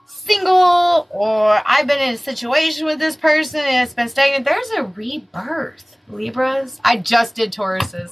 single or I've been in a situation with this person and it's been stagnant. There's a rebirth, Libras. I just did Tauruses.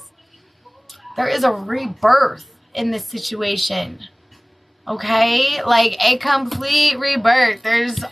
There is a rebirth in this situation. Okay? Like a complete rebirth. There's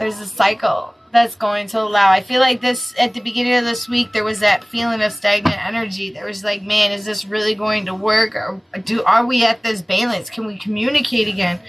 there's a cycle that's going to allow. I feel like this at the beginning of this week there was that feeling of stagnant energy. There was like, man, is this really going to work? Or do are we at this balance? Can we communicate again?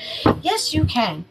Yes, you can.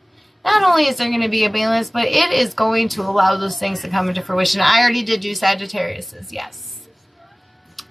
Not only is there going to be a balance, but it is going to allow those things to come into fruition. I already did do Sagittarius's, yes.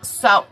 So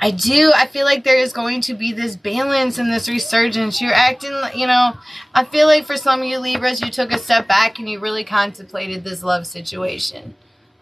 I do. I feel like there is going to be this balance and this resurgence. You're acting, you know, I feel like for some of you Libras, you took a step back and you really contemplated this love situation.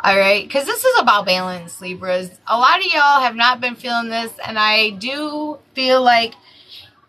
All right. Because this is about balance, Libras. A lot of y'all have not been feeling this. And I do feel like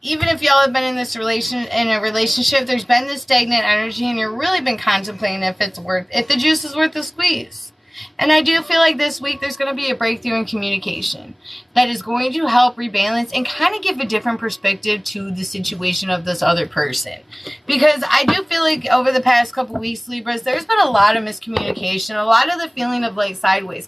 even if y'all have been in this relation in a relationship, there's been this stagnant energy and you've really been contemplating if it's worth, if the juice is worth the squeeze. And I do feel like this week there's going to be a breakthrough in communication that is going to help rebalance and kind of give a different perspective to the situation of this other person. Because I do feel like over the past couple weeks, Libras, there's been a lot of miscommunication, a lot of the feeling of like sideways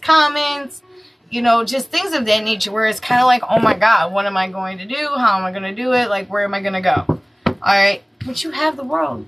comments, you know, just things of that nature where it's kind of like, oh my God, what am I going to do? How am I going to do it? Like, where am I going to go? All right. But you have the world.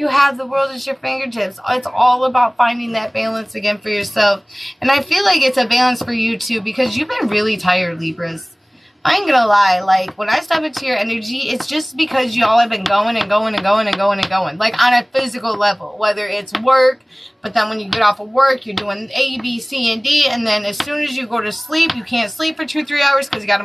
You have the world at your fingertips. It's all about finding that balance again for yourself. And I feel like it's a balance for you too because you've been really tired, Libras. I ain't gonna lie, like when I step into your energy, it's just because y'all have been going and going and going and going and going, like on a physical level, whether it's work, but then when you get off of work, you're doing A, B, C, and D, and then as soon as you go to sleep, you can't sleep for two, three hours because you got a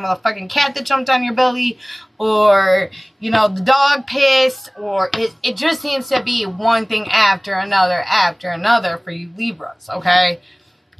motherfucking cat that jumped on your belly, or, you know, the dog pissed, or it, it just seems to be one thing after another after another for you Libras, okay?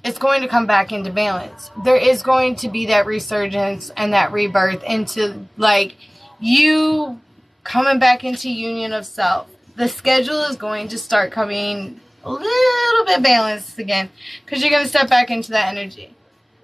It's going to come back into balance. There is going to be that resurgence and that rebirth into like you coming back into union of self. The schedule is going to start coming a little bit balanced again because you're going to step back into that energy.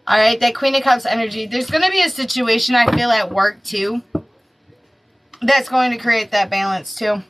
All right, that Queen of Cups energy. There's going to be a situation I feel at work too that's going to create that balance too.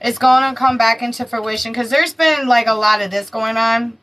It's going to come back into fruition because there's been like a lot of this going on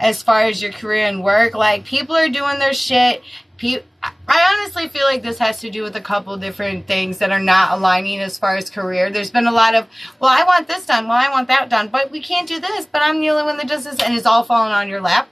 as far as your career and work. Like people are doing their shit. Pe- I honestly feel like this has to do with a couple different things that are not aligning as far as career. There's been a lot of, well, I want this done, well, I want that done, but we can't do this, but I'm the only one that does this, and it's all falling on your lap.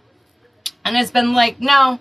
And it's been like, no,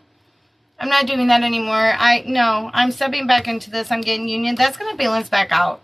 I'm not doing that anymore. I no, I'm stepping back into this. I'm getting union. That's gonna balance back out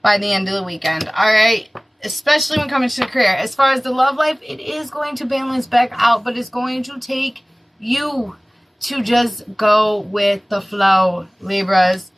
by the end of the weekend. All right especially when coming to the career. As far as the love life, it is going to balance back out, but it's going to take you to just go with the flow, Libras.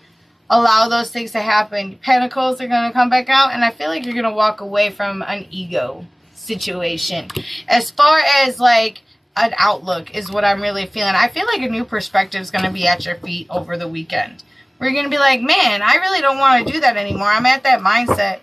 Allow those things to happen. Pentacles are going to come back out, and I feel like you're going to walk away from an ego situation. As far as like an outlook is what I'm really feeling. I feel like a new perspective is going to be at your feet over the weekend. We're going to be like, man, I really don't want to do that anymore. I'm at that mindset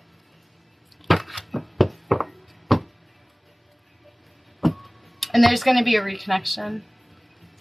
and there's going to be a reconnection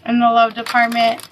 in the love department.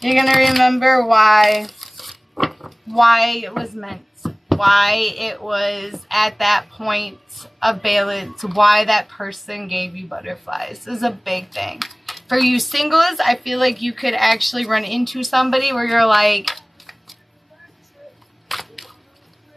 You're going to remember why, why it was meant, why it was at that point of balance, why that person gave you butterflies this is a big thing. For you singles, I feel like you could actually run into somebody where you're like,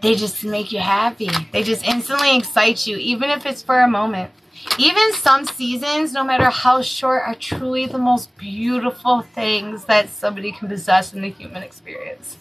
they just make you happy. They just instantly excite you, even if it's for a moment. Even some seasons, no matter how short, are truly the most beautiful things that somebody can possess in the human experience.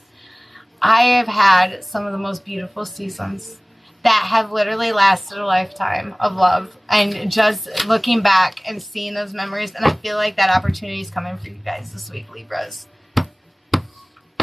I have had some of the most beautiful seasons that have literally lasted a lifetime of love and just looking back and seeing those memories and i feel like that opportunity is coming for you guys this week libras.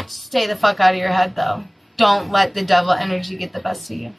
Stay the fuck out of your head though. Don't let the devil energy get the best of you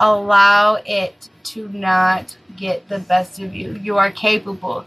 allow it to not get the best of you. You are capable.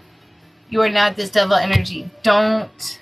You are not this devil energy. Don't,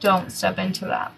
don't step into that.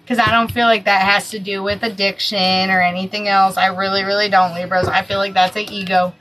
Because I don't feel like that has to do with addiction or anything else. I really, really don't, Libras. I feel like that's an ego.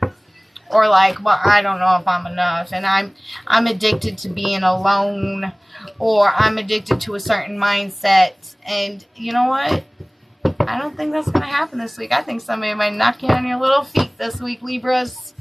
Or like, well, I don't know if I'm enough. And I'm, I'm addicted to being alone. Or I'm addicted to a certain mindset. And you know what? I don't think that's going to happen this week. I think somebody might knock you on your little feet this week, Libras.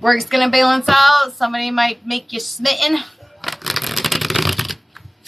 Work's going to balance out. Somebody might make you smitten.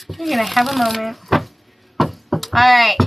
You're going to have a moment. Alright.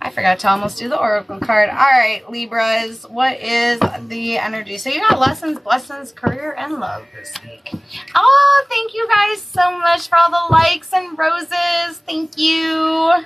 I forgot to almost do the oracle card. Alright, Libras. What is the energy? So you got lessons, blessings, career, and love this week. Oh, thank you guys so much for all the likes and roses. Thank you.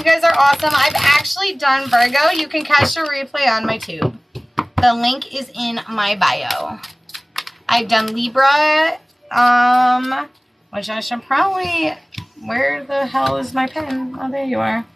You guys are awesome. I've actually done Virgo. You can catch the replay on my tube. The link is in my bio. I've done Libra, um, which I should probably, where the hell is my pen? Oh, there you are.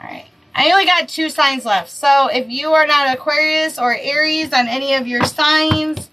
All right. I only got two signs left. So if you are not Aquarius or Aries on any of your signs,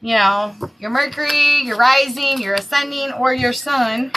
you know, your Mercury, your rising, your ascending, or your sun.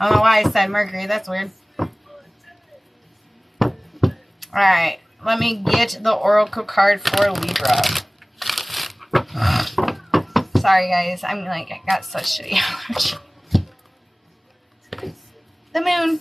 I don't know why I said Mercury. That's weird. Alright, let me get the Oracle card for Libra. Sorry, guys. I'm like, I got such shitty allergy. The moon.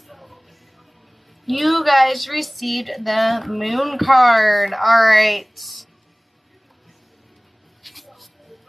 You guys received the moon card. Alright.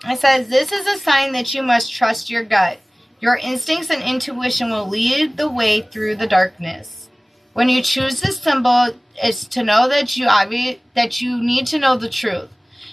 It says, this is a sign that you must trust your gut. Your instincts and intuition will lead the way through the darkness. When you choose this symbol, it's to know that you obvi- that you need to know the truth.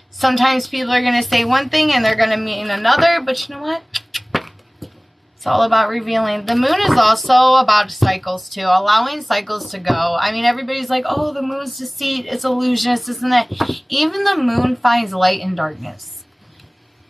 Sometimes people are going to say one thing and they're going to mean another, but you know what? It's all about revealing. The moon is also about cycles too, allowing cycles to go. I mean, everybody's like, oh, the moon's deceit, it's illusion, and that. Even the moon finds light in darkness.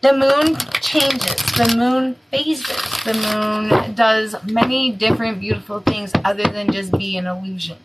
The moon changes. The moon phases. The moon does many different beautiful things other than just be an illusion.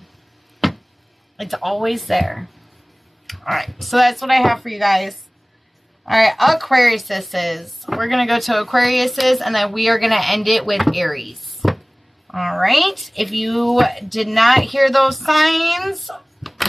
It's always there. Alright, so that's what I have for you guys. Alright, Aquariuses. We're going to go to Aquariuses and then we are going to end it with Aries. Alright, if you did not hear those signs,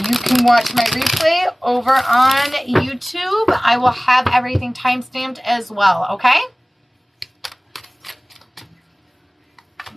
you can watch my replay over on YouTube. I will have everything timestamped as well, okay?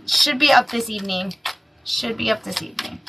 Should be up this evening. Should be up this evening.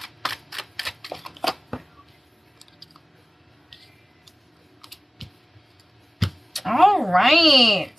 All right.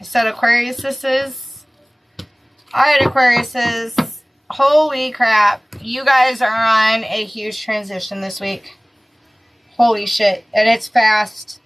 I said Aquarius this is. All right, Aquariuses holy crap. You guys are on a huge transition this week. Holy shit. And it's fast.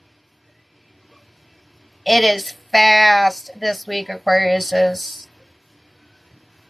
It is fast this week, Aquarius is.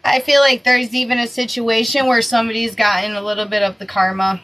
I feel like there's even a situation where somebody's gotten a little bit of the karma.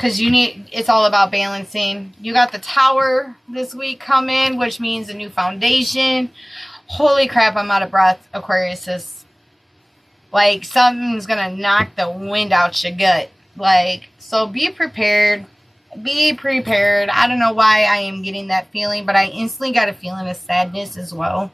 Because you need, it's all about balancing. You got the tower this week coming, which means a new foundation Holy crap, I'm out of breath, Aquarius. is Like, something's gonna knock the wind out your gut. Like, so be prepared. Be prepared. I don't know why I am getting that feeling, but I instantly got a feeling of sadness as well.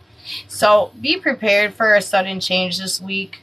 So be prepared for a sudden change this week.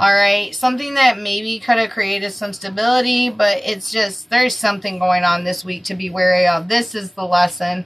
Alright, something that maybe could have created some stability, but it's just, there's something going on this week to be wary of. This is the lesson.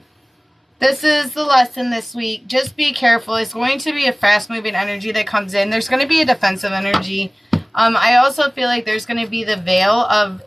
This is the lesson this week. Just be careful. It's going to be a fast-moving energy that comes in. There's going to be a defensive energy. Um, I also feel like there's going to be the veil of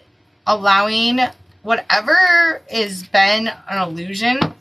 allowing whatever has been an illusion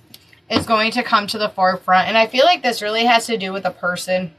is going to come to the forefront. And I feel like this really has to do with a person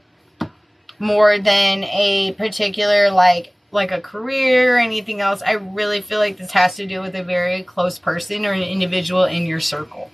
more than a particular, like, like a career or anything else. I really feel like this has to do with a very close person or an individual in your circle.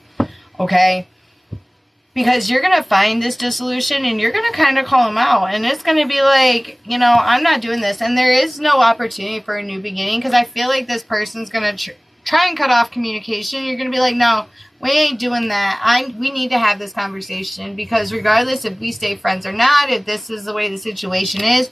Okay? because you're going to find this dissolution and you're going to kind of call them out and it's going to be like you know i'm not doing this and there is no opportunity for a new beginning because i feel like this person's going to tr try and cut off communication you're going to be like no we ain't doing that i we need to have this conversation because regardless if we stay friends or not if this is the way the situation is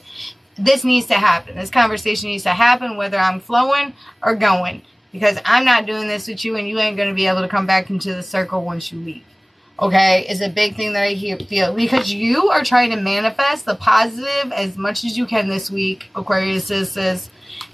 this needs to happen. This conversation needs to happen whether I'm flowing or going. Because I'm not doing this with you and you ain't going to be able to come back into the circle once you leave. Okay, is a big thing that I feel because you are trying to manifest the positive as much as you can this week, Aquarius says.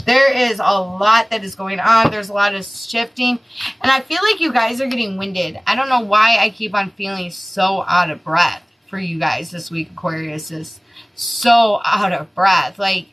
There is a lot that is going on. There's a lot of shifting. And I feel like you guys are getting winded. I don't know why I keep on feeling so out of breath for you guys this week, Aquarius is so out of breath. Like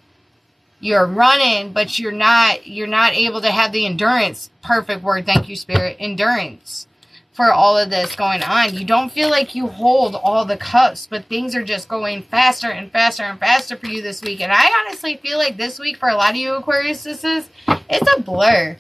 you're running, but you're not you're not able to have the endurance. Perfect word, thank you, Spirit. Endurance for all of this going on. You don't feel like you hold all the cups, but things are just going faster and faster and faster for you this week. And I honestly feel like this week for a lot of you Aquarius, this is it's a blur.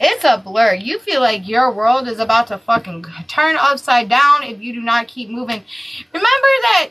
It's a blur. You feel like your world is about to fucking turn upside down if you do not keep moving. Remember that,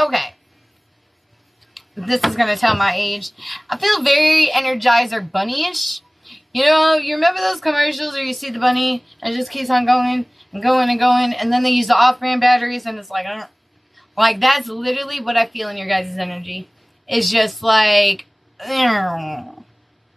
okay, this is going to tell my age. I feel very Energizer Bunny-ish. You know, you remember those commercials where you see the bunny and it just keeps on going and going and going and then they use the off-brand batteries and it's like, uh, like that's literally what I feel in your guys' energy. It's just like,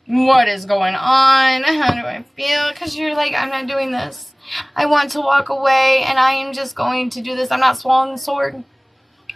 what is going on? How do I feel? Because you're like, I'm not doing this. I want to walk away and I am just going to do this. I'm not swallowing the sword.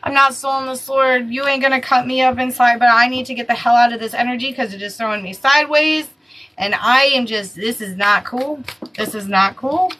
I'm not swallowing the sword. You ain't going to cut me up inside, but I need to get the hell out of this energy because it is throwing me sideways. And I am just, this is not cool. This is not cool.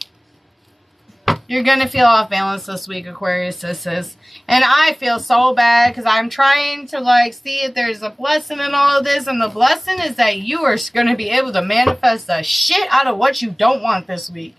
You're going to feel off balance this week, Aquarius sisters. And I feel so bad because I'm trying to like see if there's a blessing in all of this. And the blessing is that you are going to be able to manifest the shit out of what you don't want this week.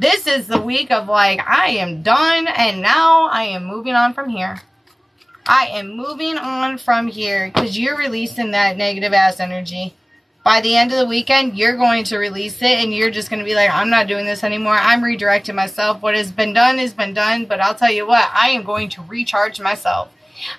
This is the week of like, I am done and now I am moving on from here. I am moving on from here because you're releasing that negative ass energy by the end of the weekend, you're going to release it and you're just going to be like, I'm not doing this anymore. I'm redirecting myself. What has been done has been done. But I'll tell you what, I am going to recharge myself.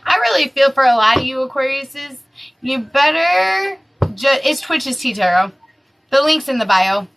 I really feel for a lot of you Aquariuses, you better just, it's Twitch's Tea Tarot. The link's in the bio.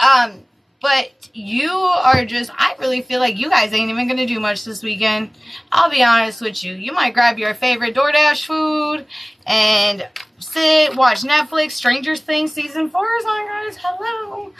Um, but you are just, I really feel like you guys ain't even going to do much this weekend. I'll be honest with you. You might grab your favorite DoorDash food and sit, watch Netflix. Stranger Things season four is on, guys. Hello.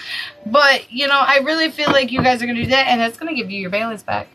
But, you know, I really feel like you guys are going to do that, and that's going to give you your balance back.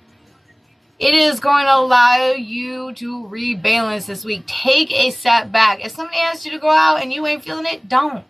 It is going to allow you to rebalance this week. Take a step back. If somebody asks you to go out and you ain't feeling it, don't.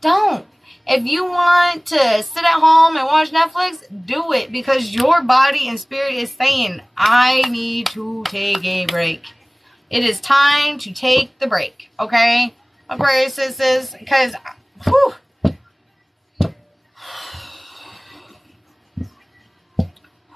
Don't. If you want to sit at home and watch Netflix, do it because your body and spirit is saying, I need to take a break. It is time to take the break, okay? Aquarius is because, whew.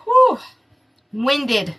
Whew. Winded.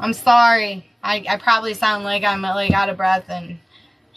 I'm sorry. I, I probably sound like I'm like out of breath and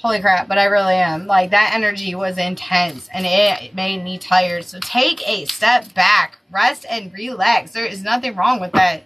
holy crap, but I really am. Like, that energy was intense, and it made me tired. So take a step back. Rest and relax. There is nothing wrong with that.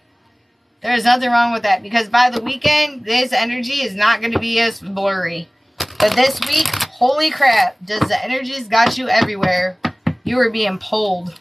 There is nothing wrong with that, because by the weekend, this energy is not going to be as blurry. But this week, holy crap, does the energies got you everywhere. You are being pulled.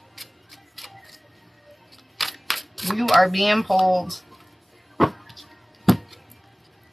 You are being pulled.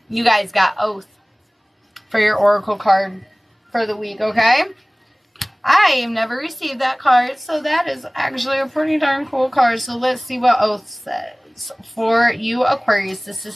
You guys got oath for your Oracle card for the week, okay? I never received that card, so that is actually a pretty darn cool card. So let's see what Oath says for you Aquarius. This is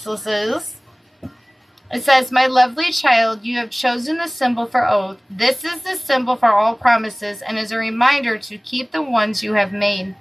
it says, My lovely child, you have chosen the symbol for oath. This is the symbol for all promises and is a reminder to keep the ones you have made.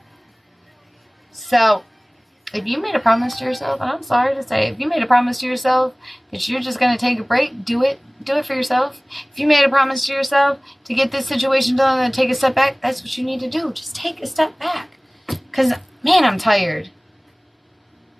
So, if you made a promise to yourself, and I'm sorry to say, if you made a promise to yourself that you're just going to take a break, do it. Do it for yourself. If you made a promise to yourself to get this situation done and take a step back, that's what you need to do. Just take a step back. Because, man, I'm tired.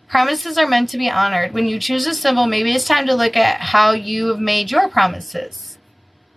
Promises are meant to be honored. When you choose a symbol, maybe it's time to look at how you have made your promises.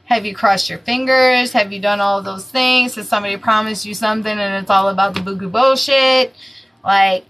Have you crossed your fingers? Have you done all those things? Has somebody promised you something and it's all about the boo bullshit? Like,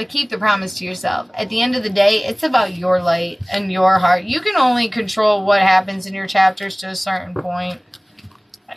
but keep the promise to yourself. At the end of the day, it's about your light and your heart. You can only control what happens in your chapters to a certain point.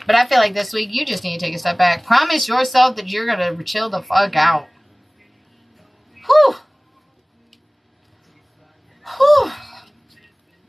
But I feel like this week you just need to take a step back. Promise yourself that you're going to chill the fuck out. Whew. Whew.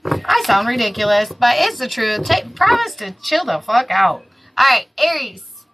I sound ridiculous, but it's the truth. Take, promise to chill the fuck out. All right, Aries.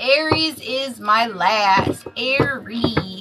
Aries is my last. Aries.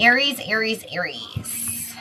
Aries, Aries, Aries.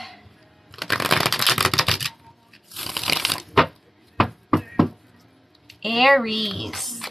Aries.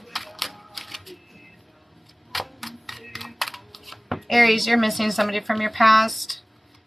Aries, you're missing somebody from your past.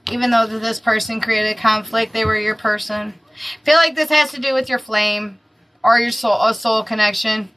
Even though this person created conflict, they were your person. feel like this has to do with your flame or your soul, a soul connection.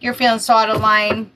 You're feeling so out of line.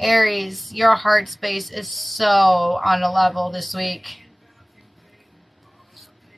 Aries, your heart space is so on a level this week.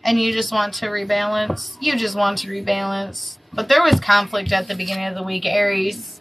And you just want to rebalance. You just want to rebalance. But there was conflict at the beginning of the week, Aries.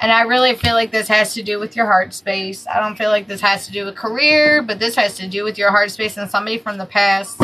And I really feel like this has to do with your heart space. I don't feel like this has to do with career, but this has to do with your heart space and somebody from the past.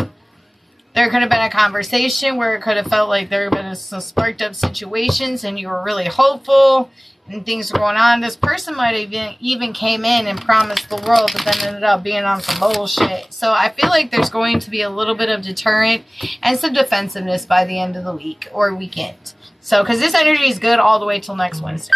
There could have been a conversation where it could have felt like there have been some sparked up situations and you were really hopeful and things were going on. This person might even, even came in and promised the world, but then ended up being on some bullshit. So I feel like there's going to be a little bit of deterrent and some defensiveness by the end of the week or weekend. So, because this energy is good all the way till next Wednesday.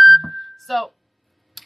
So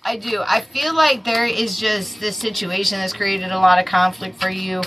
I do. I feel like there is just this situation that's created a lot of conflict for you.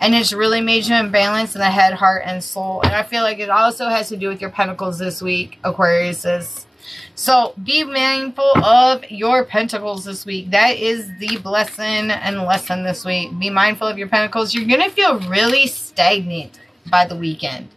And it's really made you imbalanced in the head, heart, and soul. And I feel like it also has to do with your pentacles this week, Aquarius. Is. So be mindful of your pentacles this week. That is the blessing and lesson this week. Be mindful of your pentacles. You're going to feel really stagnant by the weekend.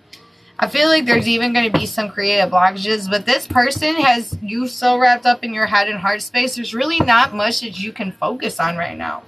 I feel like there's even going to be some creative blockages, but this person has you so wrapped up in your head and heart space, there's really not much that you can focus on right now,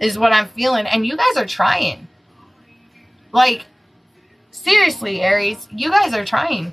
is what I'm feeling. And you guys are trying. Like, seriously, Aries, you guys are trying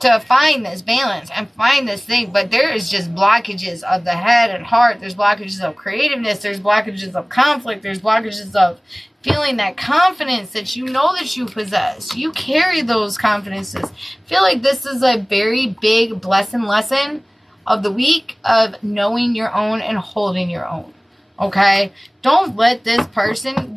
to find this balance and find this thing, but there is just blockages of the head and heart. There's blockages of creativeness. There's blockages of conflict. There's blockages of feeling that confidence that you know that you possess. You carry those confidences. Feel like this is a very big blessing lesson of the week of knowing your own and holding your own. Okay? Don't let this person,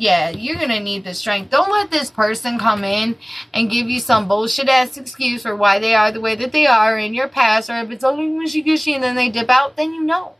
yeah, you're going to need the strength. Don't let this person come in and give you some bullshit ass excuse for why they are the way that they are in your past, or if it's only mushy gushy and then they dip out, then you know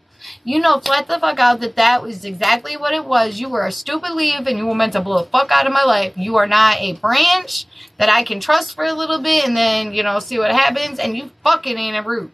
you know flat the fuck out that that was exactly what it was. You were a stupid leaf and you were meant to blow the fuck out of my life. You are not a branch that I can trust for a little bit and then, you know, see what happens. And you fucking ain't a root.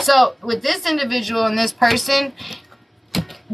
So with this individual and this person,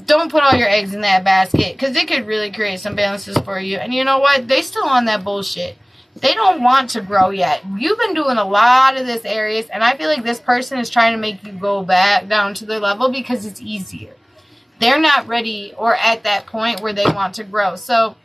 don't put all your eggs in that basket because it could really create some balances for you. And you know what? They still on that bullshit they don't want to grow yet. You've been doing a lot of this Aries, and I feel like this person is trying to make you go back down to their level because it's easier. They're not ready or at that point where they want to grow. So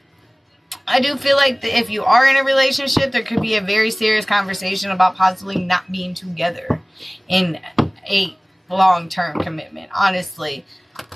I do feel like if you are in a relationship, there could be a very serious conversation about possibly not being together in a long-term commitment, honestly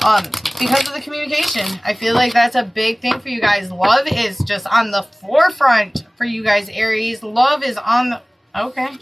um, because of the communication. I feel like that's a big thing for you guys. Love is just on the forefront for you guys, Aries. Love is on the... Okay.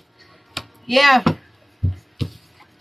Yeah.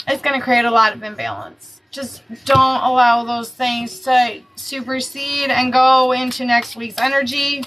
It's going to create a lot of imbalance. Just don't allow those things to supersede and go into next week's energy.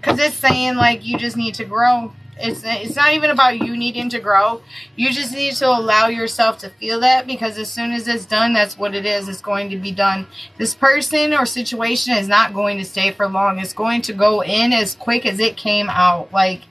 Because it's saying, like, you just need to grow. It's it's not even about you needing to grow. You just need to allow yourself to feel that because as soon as it's done, that's what it is. It's going to be done. This person or situation is not going to stay for long. It's going to go in as quick as it came out. Like,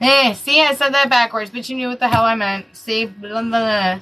eh, see, I said that backwards, but you knew what the hell I meant. See, blah, blah, blah.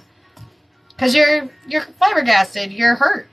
Cause you're you're flabbergasted. You're hurt.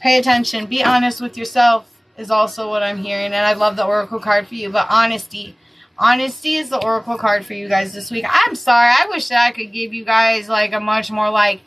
Pay attention. Be honest with yourself is also what I'm hearing. And I love the Oracle card for you. But honesty. Honesty is the Oracle card for you guys this week. I'm sorry. I wish that I could give you guys like a much more like,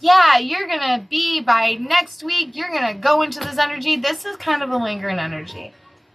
yeah, you're going to be by next week. You're going to go into this energy. This is kind of a lingering energy.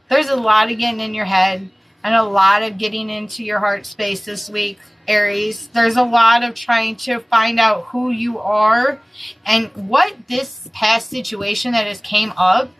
There's a lot of getting in your head and a lot of getting into your heart space this week, Aries. There's a lot of trying to find out who you are and what this past situation that has came up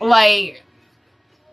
like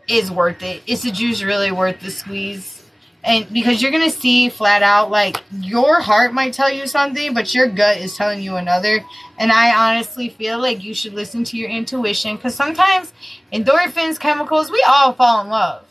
is worth it. Is the juice really worth the squeeze? And because you're to see flat out, like, your heart might tell you something, but your gut is telling you another. And I honestly feel like you should listen to your intuition because sometimes endorphins, chemicals, we all fall in love.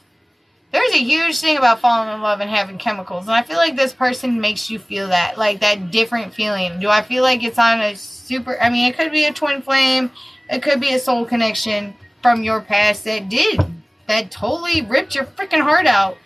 There's a huge thing about falling in love and having chemicals. And I feel like this person makes you feel that, like that different feeling. Do I feel like it's on a super, I mean, it could be a twin flame, it could be a soul connection from your past that did, that totally ripped your freaking heart out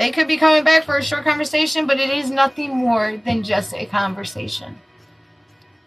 they could be coming back for a short conversation, but it is nothing more than just a conversation.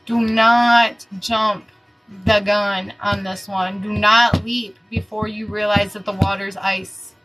Do not jump the gun on this one. Do not leap before you realize that the water's ice.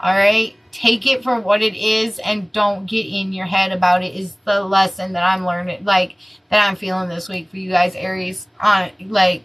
All right? Take it for what it is and don't get in your head about it is the lesson that I'm learning like that I'm feeling this week for you guys Aries on like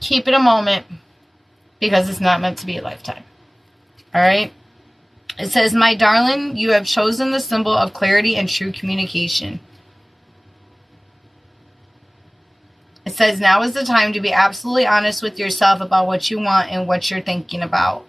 keep it a moment because it's not meant to be a lifetime. All right. It says, My darling, you have chosen the symbol of clarity and true communication. It says, Now is the time to be absolutely honest with yourself about what you want and what you're thinking about,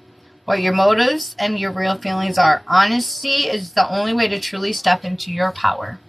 what your motives and your real feelings are. Honesty is the only way to truly step into your power.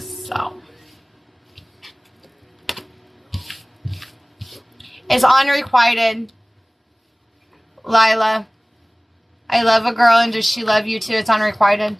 So. It's unrequited Lila. I love a girl and does she love you too? It's unrequited.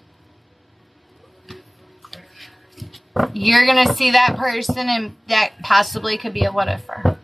You're going to see that person and that possibly could be a what ifer.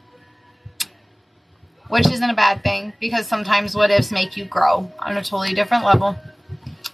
Which isn't a bad thing because sometimes what ifs make you grow on a totally different level.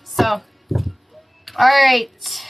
So, alright.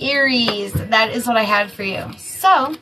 Aries, that is what I had for you. So,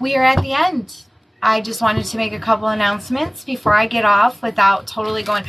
we are at the end. I just wanted to make a couple announcements before I get off without totally going,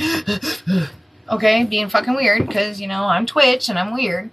okay, being fucking weird because, you know, I'm Twitch and I'm weird.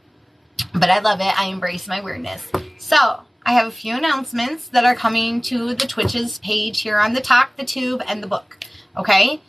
But I love it. I embrace my weirdness. So, I have a few announcements that are coming to the Twitches page here on the Talk, the Tube, and the book. Okay?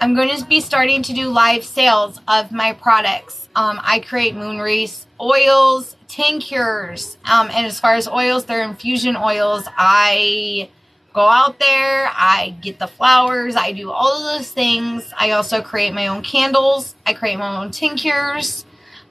I'm going to be starting to do live sales of my products. Um, I create Moonrace oils, tinctures, um, and as far as oils, they're infusion oils. I go out there, I get the flowers, I do all of those things. I also create my own candles, I create my own tinctures.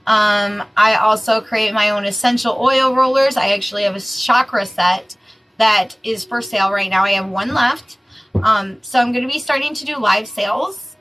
Um, I also create my own essential oil rollers. I actually have a chakra set that is for sale right now. I have one left. Um, so I'm going to be starting to do live sales.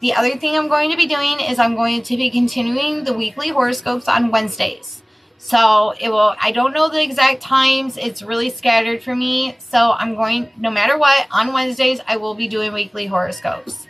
The other thing I'm going to be doing is I'm going to be continuing the weekly horoscopes on Wednesdays. So it will, I don't know the exact times. It's really scattered for me. So I'm going, no matter what, on Wednesdays, I will be doing weekly horoscopes.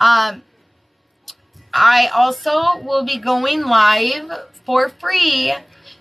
Um, I also will be going live for free.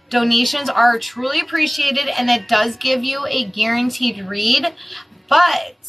Donations are truly appreciated and it does give you a guaranteed read, but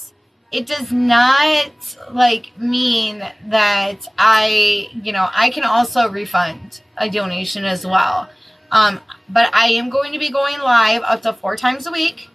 it does not like mean that I, you know, I can also refund a donation as well. Um, but I am going to be going live up to four times a week.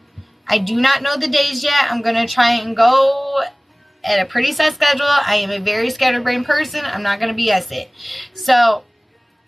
I do not know the days yet. I'm going to try and go at a pretty set schedule. I am a very scatterbrained person. I'm not going to BS it. So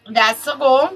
that's the goal.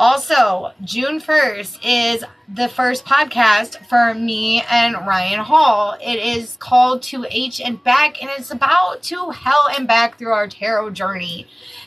Also, June 1st is the first podcast for me and Ryan Hall. It is called To H and Back, and it's about to hell and back through our tarot journey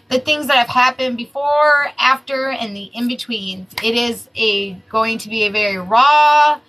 the things that have happened before, after, and the in betweens. It is a going to be a very raw,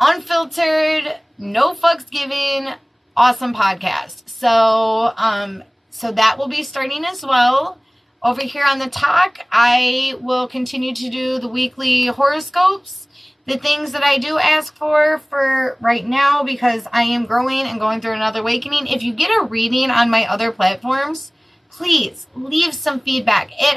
unfiltered, no fucks given, awesome podcast. So, um, so that will be starting as well. Over here on the talk, I will continue to do the weekly horoscopes. The things that I do ask for for right now because I am growing and going through another awakening. If you get a reading on my other platforms, please leave some feedback. It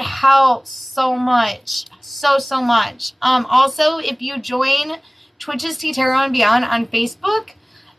helps so much. So, so much. Um, also, if you join Twitch's Tea Tarot and Beyond on Facebook,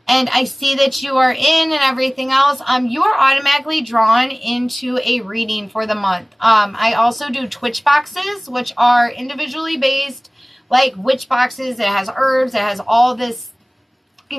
and I see that you are in and everything else, um, you are automatically drawn into a reading for the month. Um, I also do Twitch boxes, which are individually based, like witch boxes. It has herbs, it has all this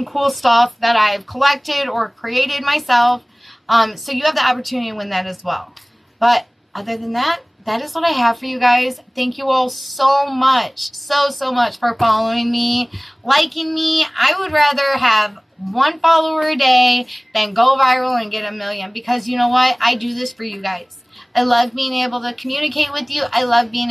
cool stuff that I've collected or created myself. Um, so you have the opportunity to win that as well. But other than that, that is what I have for you guys. Thank you all so much, so, so much for following me, liking me. I would rather have one follower a day then go viral and get a million. Because you know what? I do this for you guys. I love being able to communicate with you. I love being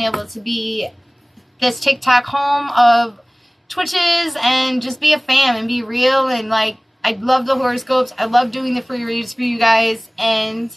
able to be this TikTok home of Twitches and just be a fan and be real and like I love the horoscopes. I love doing the free reads for you guys and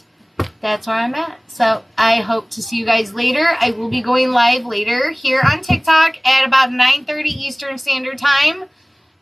that's where I'm at. So I hope to see you guys later. I will be going live later here on TikTok at about 9.30 Eastern Standard Time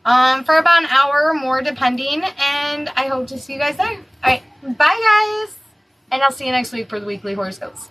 um, for about an hour or more depending. And I hope to see you guys there. All right. Bye, guys. And I'll see you next week for the weekly horoscopes.